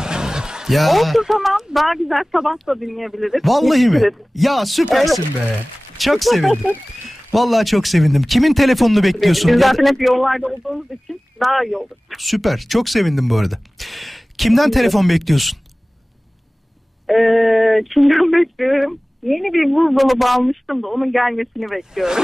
ya Olsun tamam daha güzel sabah da dinleyebiliriz. vallahi mi? Ya süpersin be. Çok sevindim. Vallahi çok sevindim. Kimin telefonunu bekliyorsun? Biz zaten hep yollarda olduğumuz için daha iyi olur. Süper. Çok sevindim bu arada. Kimden telefon bekliyorsun? Ee, kimden bekliyorum? Yeni bir buzdolabı almıştım da onun gelmesini bekliyorum.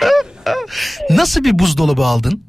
Nasıl bir buzdolabı aldın?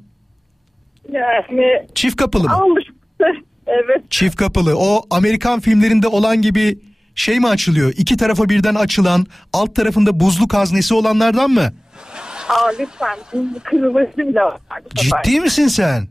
yani Çift kapılı mı? aldık. evet. Çift kapılı. O Amerikan filmlerinde olan gibi şey mi açılıyor? İki tarafa birden açılan, alt tarafında buzluk haznesi olanlardan mı? Aa lütfen kırılması bile var. Ciddi misin sen?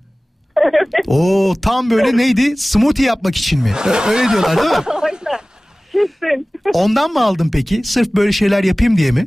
Oo tam böyle neydi? Smoothie yapmak için mi? Öyle diyorlar değil mi? Aynen. Kesin. Ondan mı aldın peki? Sırf böyle şeyler yapayım diye mi?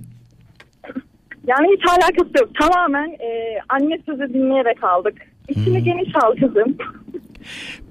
Yani hiç alakası yok. Tamamen e, anne sözü dinleyerek aldık. İçini Hmm. geniş al kızım.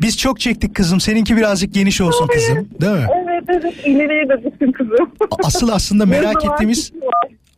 Biz çok çektik kızım. Seninki birazcık geniş olsun kızım. Değil mi? Evet evet ileriye de düşsün kızım. Asıl aslında merak ettiğimiz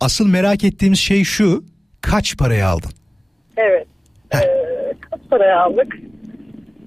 asıl merak ettiğimiz şey şu. Kaç paraya aldın? Evet. Ee, kaç paraya aldık?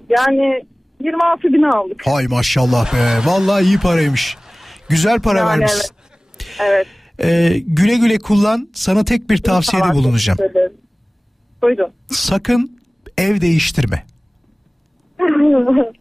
Yani 26 bin aldık. Hay maşallah be. Vallahi iyi paraymış. Güzel para Yani vermişsin. Evet. Ee, güle güle kullan. Sana tek bir tavsiyede İnşallah. bulunacağım. Buyurun. Sakın ev değiştirme.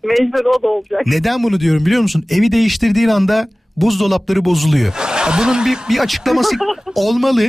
Mecbur o da olacak. Neden bunu diyorum biliyor musun? Evi değiştirdiğin anda buzdolapları bozuluyor. Ya bunun bir, bir açıklaması olmalı.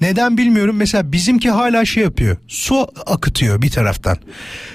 Neden bilmiyorum. Mesela bizimki hala şey yapıyor. Su akıtıyor bir taraftan.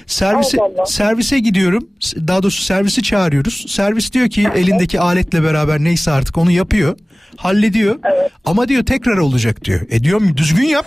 Servise Allah servise gidiyorum. Daha doğrusu servisi çağırıyoruz. Servis diyor ki elindeki aletle beraber neyse artık onu yapıyor. Hallediyor. Ama diyor tekrar olacak diyor. E diyorum düzgün yap.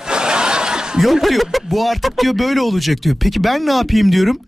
Yok diyor bu artık diyor böyle olacak diyor. Peki ben ne yapayım diyorum.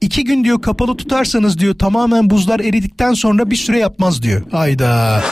İki gün diyor kapalı tutarsanız diyor tamamen buzlar eridikten sonra bir süre yapmaz diyor. Hayda.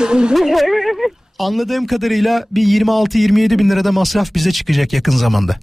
Anladığım kadarıyla bir 26-27 bin lirada masraf bize çıkacak yakın zamanda.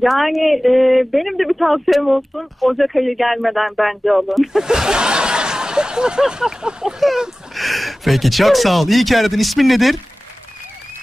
yani e, benim de bir tavsiyem olsun. Ocak ayı gelmeden bence alın. Peki çok sağ ol. İyi ki aradın. İsmin nedir?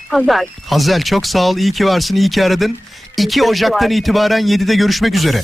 Hazel. Hazel çok sağ ol. İyi ki varsın. İyi ki aradın. 2 Ocak'tan itibaren 7'de görüşmek üzere.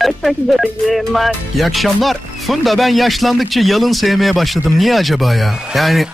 Görüşmek üzere. iyi. İyi akşamlar. Funda ben yaşlandıkça yalın sevmeye başladım. Niye acaba ya? Yani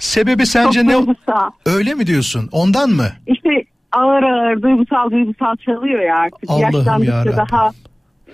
sebebi sence ne? duygusal. Öyle mi diyorsun? Ondan mı? İşte ağır ağır duygusal duygusal çalıyor ya artık. Allah'ım Yaşlandıkça yarabbim. daha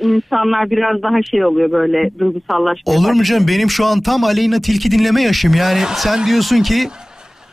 insanlar biraz daha şey oluyor böyle duygusallaşmaya. Olur mu canım? Benim şu an tam Aleyna Tilki dinleme yaşım. Yani sen diyorsun ki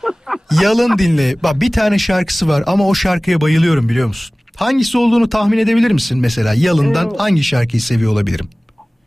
yalın dinle. Bak bir tane şarkısı var ama o şarkıya bayılıyorum biliyor musun? Hangisi olduğunu tahmin edebilir misin mesela? Yalın'dan Evet. hangi şarkıyı seviyor olabilirim?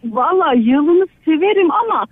Valla yılını severim ama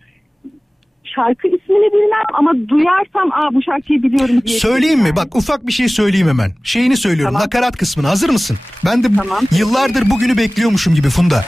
şarkı ismini bilmem ama duyarsam aa bu şarkıyı biliyorum diye. Söyleyeyim mi? Bak ufak bir şey söyleyeyim hemen. Şeyini söylüyorum. Nakarat kısmını. Hazır mısın? Ben de yıllardır bugünü bekliyormuşum gibi Funda.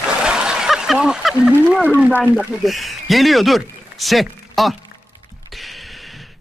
Tamam, biliyorum ben de hadi. Geliyor dur. Se. Ah.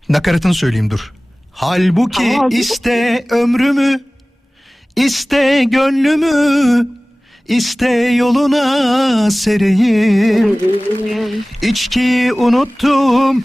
Nakaratını söyleyeyim dur. Halbuki Tamam, iste ömrümü, iste gönlümü, iste yoluna sereyim. İçkiyi unuttum,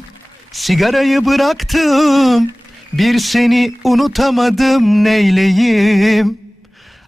sigarayı bıraktım. Bir seni unutamadım neyleyim.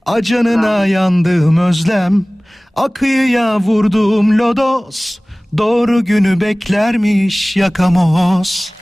Acanına yandım özlem, akıyıya vurdum lodos. Doğru günü beklermiş yakamoz.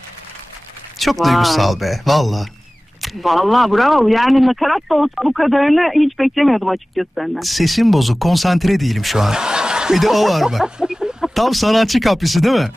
Çok Vay. duygusal be valla. Valla bravo yani nakarat da olsa bu kadarını hiç beklemiyordum açıkçası senden. Sesim bozuk konsantre değilim şu an. Bir de o var bak. Tam sanatçı kaprisi değil mi?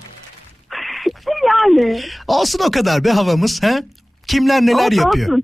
Yani. Olsun o kadar be havamız he? Kimler neler Olsun, yapıyor? olsun.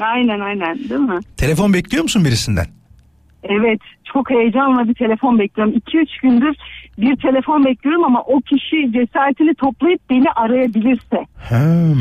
Aynen aynen değil mi? Telefon bekliyor musun birisinden? Evet çok heyecanla bir telefon bekliyorum. 2-3 gündür bir telefon bekliyorum ama o kişi cesaretini toplayıp beni arayabilirse. Ha,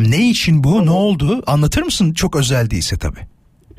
ne için bu? Ne oldu? Anlatır mısın? Çok özel değilse tabii.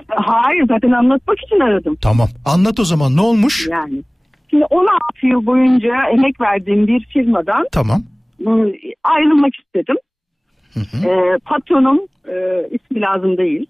Hayır zaten anlatmak için aradım. Tamam. Anlat o zaman ne olmuş? Yani. Şimdi 16 yıl boyunca emek verdiğim bir firmadan Tamam. ayrılmak istedim. Ee, patronum e, ismi lazım değil.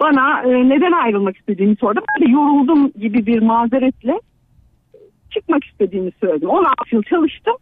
Bana e, neden ayrılmak istediğimi sordu. Ben de yoruldum gibi bir mazeretle çıkmak istediğimi söyledim. 16 yıl çalıştım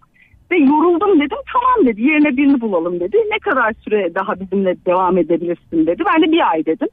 ve yoruldum dedim. Tamam dedi yerine birini bulalım dedi. Ne kadar süre daha bizimle devam edebilirsin dedi. Ben de bir ay dedim.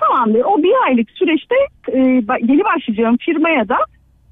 Tamam dedi. O bir aylık süreçte e, yeni başlayacağım firmaya da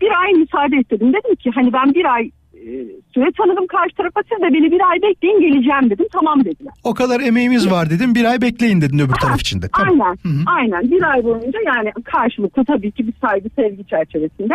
bir ay müsaade istedim. Dedim ki hani ben bir ay e, süre tanıdım karşı tarafa siz de beni bir ay bekleyin geleceğim dedim. Tamam dediler. O kadar emeğimiz var dedim. Bir ay bekleyin dedin öbür taraf için de. Tamam. Aynen. Aynen. Bir ay boyunca yani karşılıklı tabii ki bir saygı sevgi çerçevesinde.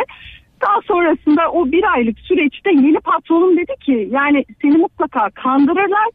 Daha sonrasında o bir aylık süreçte yeni patronum dedi ki yani seni mutlaka kandırırlar.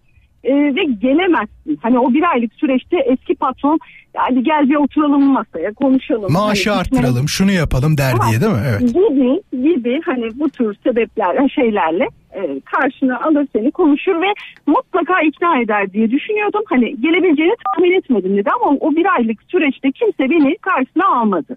e, ve gelemezsin. Hani o bir aylık süreçte eski patron hadi gel bir oturalım masaya konuşalım. Maaşı hani, arttıralım, şunu yapalım der diye değil mi? Evet. Gibi gibi hani bu tür sebeplerle şeylerle e, karşına alır seni konuşur ve mutlaka ikna eder diye düşünüyordum. Hani gelebileceğini tahmin etmedim dedi ama o bir aylık süreçte kimse beni karşısına almadı.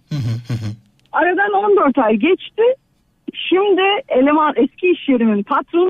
Aradan 14 ay geçti. Şimdi eleman eski iş yerimin patronu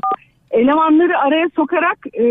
elemanları araya sokarak e,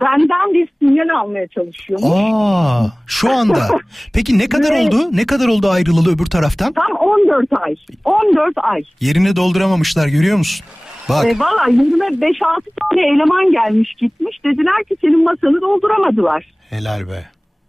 benden bir sinyal almaya çalışıyormuş. Aa, şu anda. Peki ne kadar oldu? Ne kadar oldu ayrılalı öbür taraftan? Tam 14 ay. 14 ay. Yerini dolduramamışlar görüyor musun? Bak. E, Valla yerime 5-6 tane eleman gelmiş gitmiş. Dediler ki senin masanı dolduramadılar. Helal be.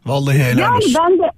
Vallahi helal yani olsun. ben de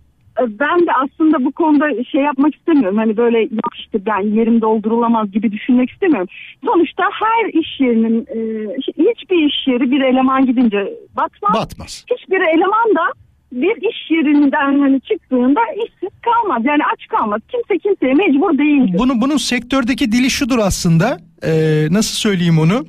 ben de aslında bu konuda şey yapmak istemiyorum. Hani böyle yok işte ben yerim doldurulamaz gibi düşünmek istemiyorum. Sonuçta her iş yerinin e, hiçbir iş yeri bir eleman gidince batmaz. Batmaz. Hiçbir eleman da bir iş yerinden hani çıktığında işsiz kalmaz. Yani aç kalmaz. Kimse kimseye mecbur değildir. Bunu, bunun sektördeki dili şudur aslında. Ee, nasıl söyleyeyim onu?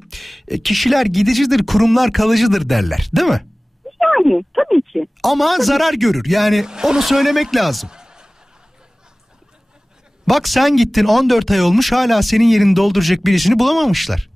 E, kişiler gidicidir, kurumlar kalıcıdır derler. Değil mi? Yani tabii ki. Ama zarar görür. Yani onu söylemek lazım. Bak sen gittin 14 ay olmuş hala senin yerini dolduracak birisini bulamamışlar.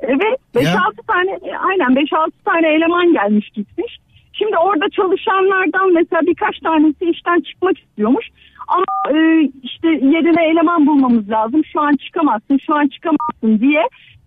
Evet 5-6 Ya. tane e, aynen 5-6 tane eleman gelmiş gitmiş. Şimdi orada çalışanlardan mesela birkaç tanesi işten çıkmak istiyormuş. Ama e, işte yerine eleman bulmamız lazım. Şu an çıkamazsın, şu an çıkamazsın diye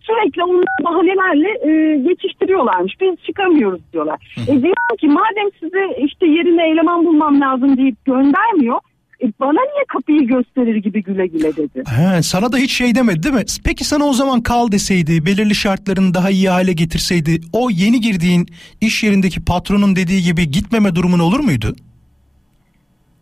sürekli onları bahanelerle e, geçiştiriyorlarmış. Biz çıkamıyoruz diyorlar. E diyorum ki madem size işte yerine eleman bulmam lazım deyip göndermiyor. E, bana niye kapıyı gösterir gibi güle güle dedi. He, sana da hiç şey demedi değil mi? Peki sana o zaman kal deseydi, belirli şartlarını daha iyi hale getirseydi, o yeni girdiğin iş yerindeki patronun dediği gibi gitmeme durumun olur muydu?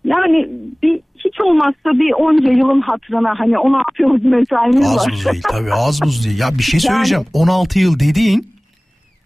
Yani bir hiç olmazsa bir onca yılın hatırına hani 16 yıl mesaimiz Az var. buz değil tabii az buz değil. Ya bir şey Yani- söyleyeceğim. 16 yıl dediğin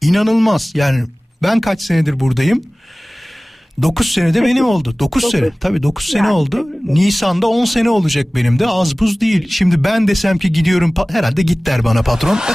inanılmaz. Yani ben kaç senedir buradayım? 9 senede benim oldu. 9 sene. Tabii 9 sene oldu. Nisan'da 10 sene olacak benim de. Az buz değil. Şimdi ben desem ki gidiyorum herhalde git der bana patron.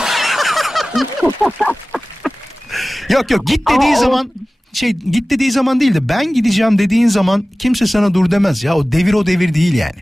yok yok git dediği Ama o- zaman şey git dediği zaman değil de ben gideceğim dediğin zaman kimse sana dur demez ya. O devir o devir değil yani.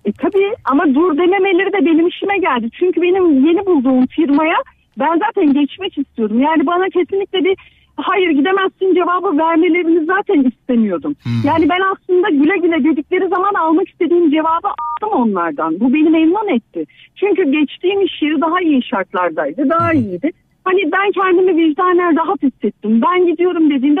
E tabii ama dur dememeleri de benim işime geldi. Çünkü benim yeni bulduğum firmaya ben zaten geçmek istiyordum. Yani bana kesinlikle bir hayır gidemezsin cevabı vermelerini zaten istemiyordum. Yani ben aslında güle güle dedikleri zaman almak istediğim cevabı aldım onlardan. Bu beni memnun etti. Çünkü geçtiğim iş yeri daha iyi şartlardaydı, daha iyiydi. Hani ben kendimi vicdanen rahat hissettim. Ben gidiyorum dediğimde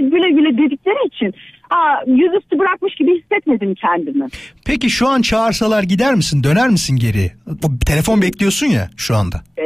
güle güle dedikleri için aa, yüzüstü bırakmış gibi hissetmedim kendimi. Peki şu an çağırsalar gider misin? Döner misin geri? O telefon bekliyorsun ya şu anda. E,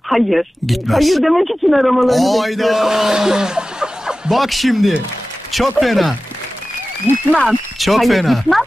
hayır. Gitmez. Hayır demek için aramalarını bekliyorum. Bak şimdi. Çok fena. Gitmem. Çok Hayır, fena. Gitmem.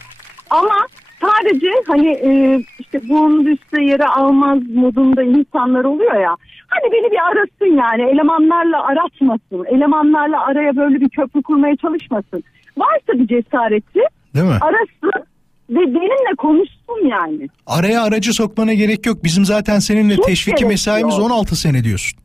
Ama sadece hani e, işte burnun düşse yere almaz modunda insanlar oluyor ya. Hani beni bir arasın yani elemanlarla aratmasın. Elemanlarla araya böyle bir köprü kurmaya çalışmasın. Varsa bir cesareti Değil mi? arasın ve benimle konuşsun yani. Araya aracı sokmana gerek yok. Bizim zaten seninle Hiç teşviki mesaimiz yok. 16 sene diyorsun.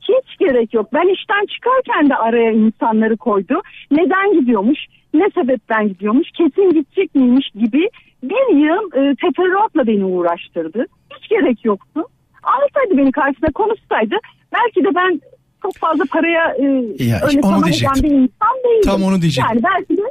Hiç gerek yok. Ben işten çıkarken de araya insanları koydu. Neden gidiyormuş? Ne sebepten gidiyormuş? Kesin gidecek miymiş gibi bir yıl e, teferruatla beni uğraştırdı. Hiç gerek yoktu. Alsaydı beni karşısına konuşsaydı belki de ben çok fazla paraya e, Ya, öyle onu diyecektim. bir insan değilim. Tam onu diyecektim. Yani belki de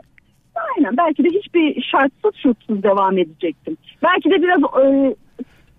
aynen belki de hiçbir şartsız şurtsuz devam edecektim. Belki de biraz e,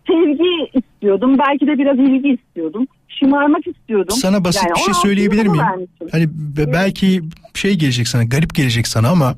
sevgi istiyordum. Belki de biraz ilgi istiyordum. Şımarmak istiyordum. Sana basit Yani bir şey 16 söyleyebilir miyim? Hani be- belki şey gelecek sana, garip gelecek sana ama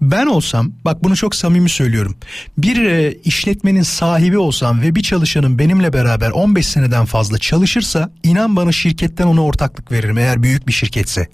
ben olsam, bak bunu çok samimi söylüyorum. Bir e, işletmenin sahibi olsam ve bir çalışanın benimle beraber 15 seneden fazla çalışırsa inan bana şirketten ona ortaklık veririm eğer büyük bir şirketse.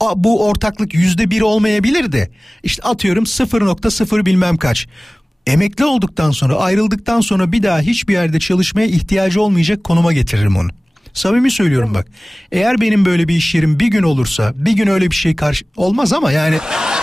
A, bu ortaklık yüzde bir olmayabilir de işte atıyorum 0.0 bilmem kaç. Emekli olduktan sonra ayrıldıktan sonra bir daha hiçbir yerde çalışmaya ihtiyacı olmayacak konuma getiririm onu. Samimi söylüyorum bak. Eğer benim böyle bir iş yerim bir gün olursa bir gün öyle bir şey karşı olmaz ama yani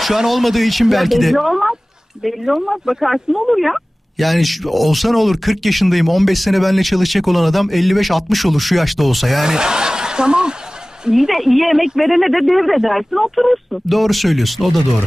şu an olmadığı için Ya belki de belli olmaz. Belli olmaz. Bakarsın olur ya. yani olsa ne olur 40 yaşındayım 15 sene benimle çalışacak olan adam 55-60 olur şu yaşta olsa yani Tamam. iyi de iyi emek verene de devredersin oturursun. Doğru söylüyorsun o da doğru.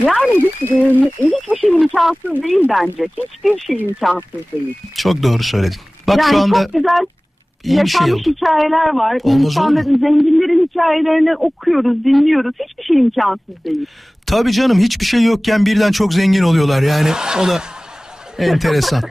Yani hiç, e, hiçbir şey imkansız değil bence. Hiçbir şey imkansız değil. Çok doğru söyledin. Bak yani şu anda çok güzel iyi şey yaşanmış oldu. hikayeler var. Olmaz İnsanların, zenginlerin hikayelerini okuyoruz, dinliyoruz. Hiçbir şey imkansız değil. Tabii canım hiçbir şey yokken birden çok zengin oluyorlar yani o da enteresan.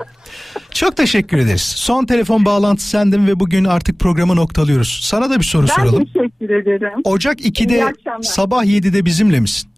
Çok teşekkür ederiz. Son telefon bağlantısı sendin ve bugün artık programı noktalıyoruz. Sana da bir soru ben soralım. teşekkür ederim. Ocak İyi 2'de akşamlar. sabah 7'de bizimle misin?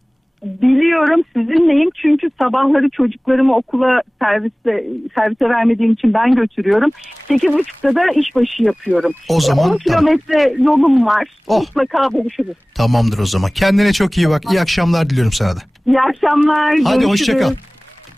Biliyorum sizinleyim çünkü sabahları çocuklarımı okula serviste servise vermediğim için ben götürüyorum. 8.30'da da işbaşı yapıyorum. O zaman 10 tamam. kilometre yolum var. Oh. Mutlaka buluşuruz. Tamamdır o zaman. Kendine çok iyi bak. İyi akşamlar diliyorum sana da. İyi akşamlar. Hadi görüşürüz. hoşça kal.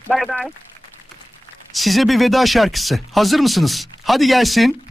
Bay bay. Size bir veda şarkısı. Hazır mısınız? Hadi gelsin.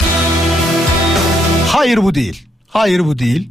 Hayır bu değil. Hayır bu değil.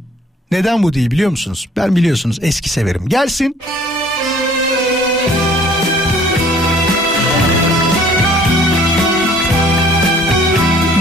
Neden bu değil biliyor musunuz? Ben biliyorsunuz eski severim. Gelsin.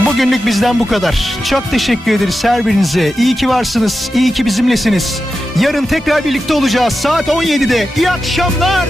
Bugünlük bizden bu kadar. Çok teşekkür ederiz her birinize. İyi ki varsınız. İyi ki bizimlesiniz. Yarın tekrar birlikte olacağız. Saat 17'de. İyi akşamlar.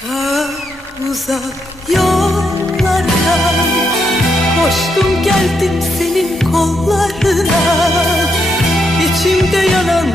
Ta uzak yollardan Koştum geldim senin kollarına İçimde yanan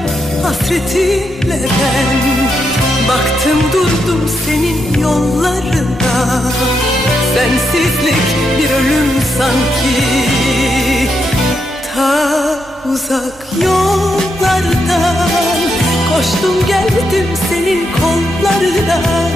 hasretinle ben Baktım durdum senin yollarına. Sensizlik bir ölüm sanki. Ta uzak yollardan Koştum geldim senin kollarına.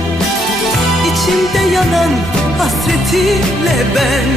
İçimde yanan hasretinle ben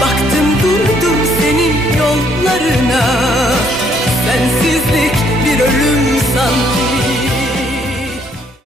Baktım durdum senin yollarına Sensizlik bir ölüm sanki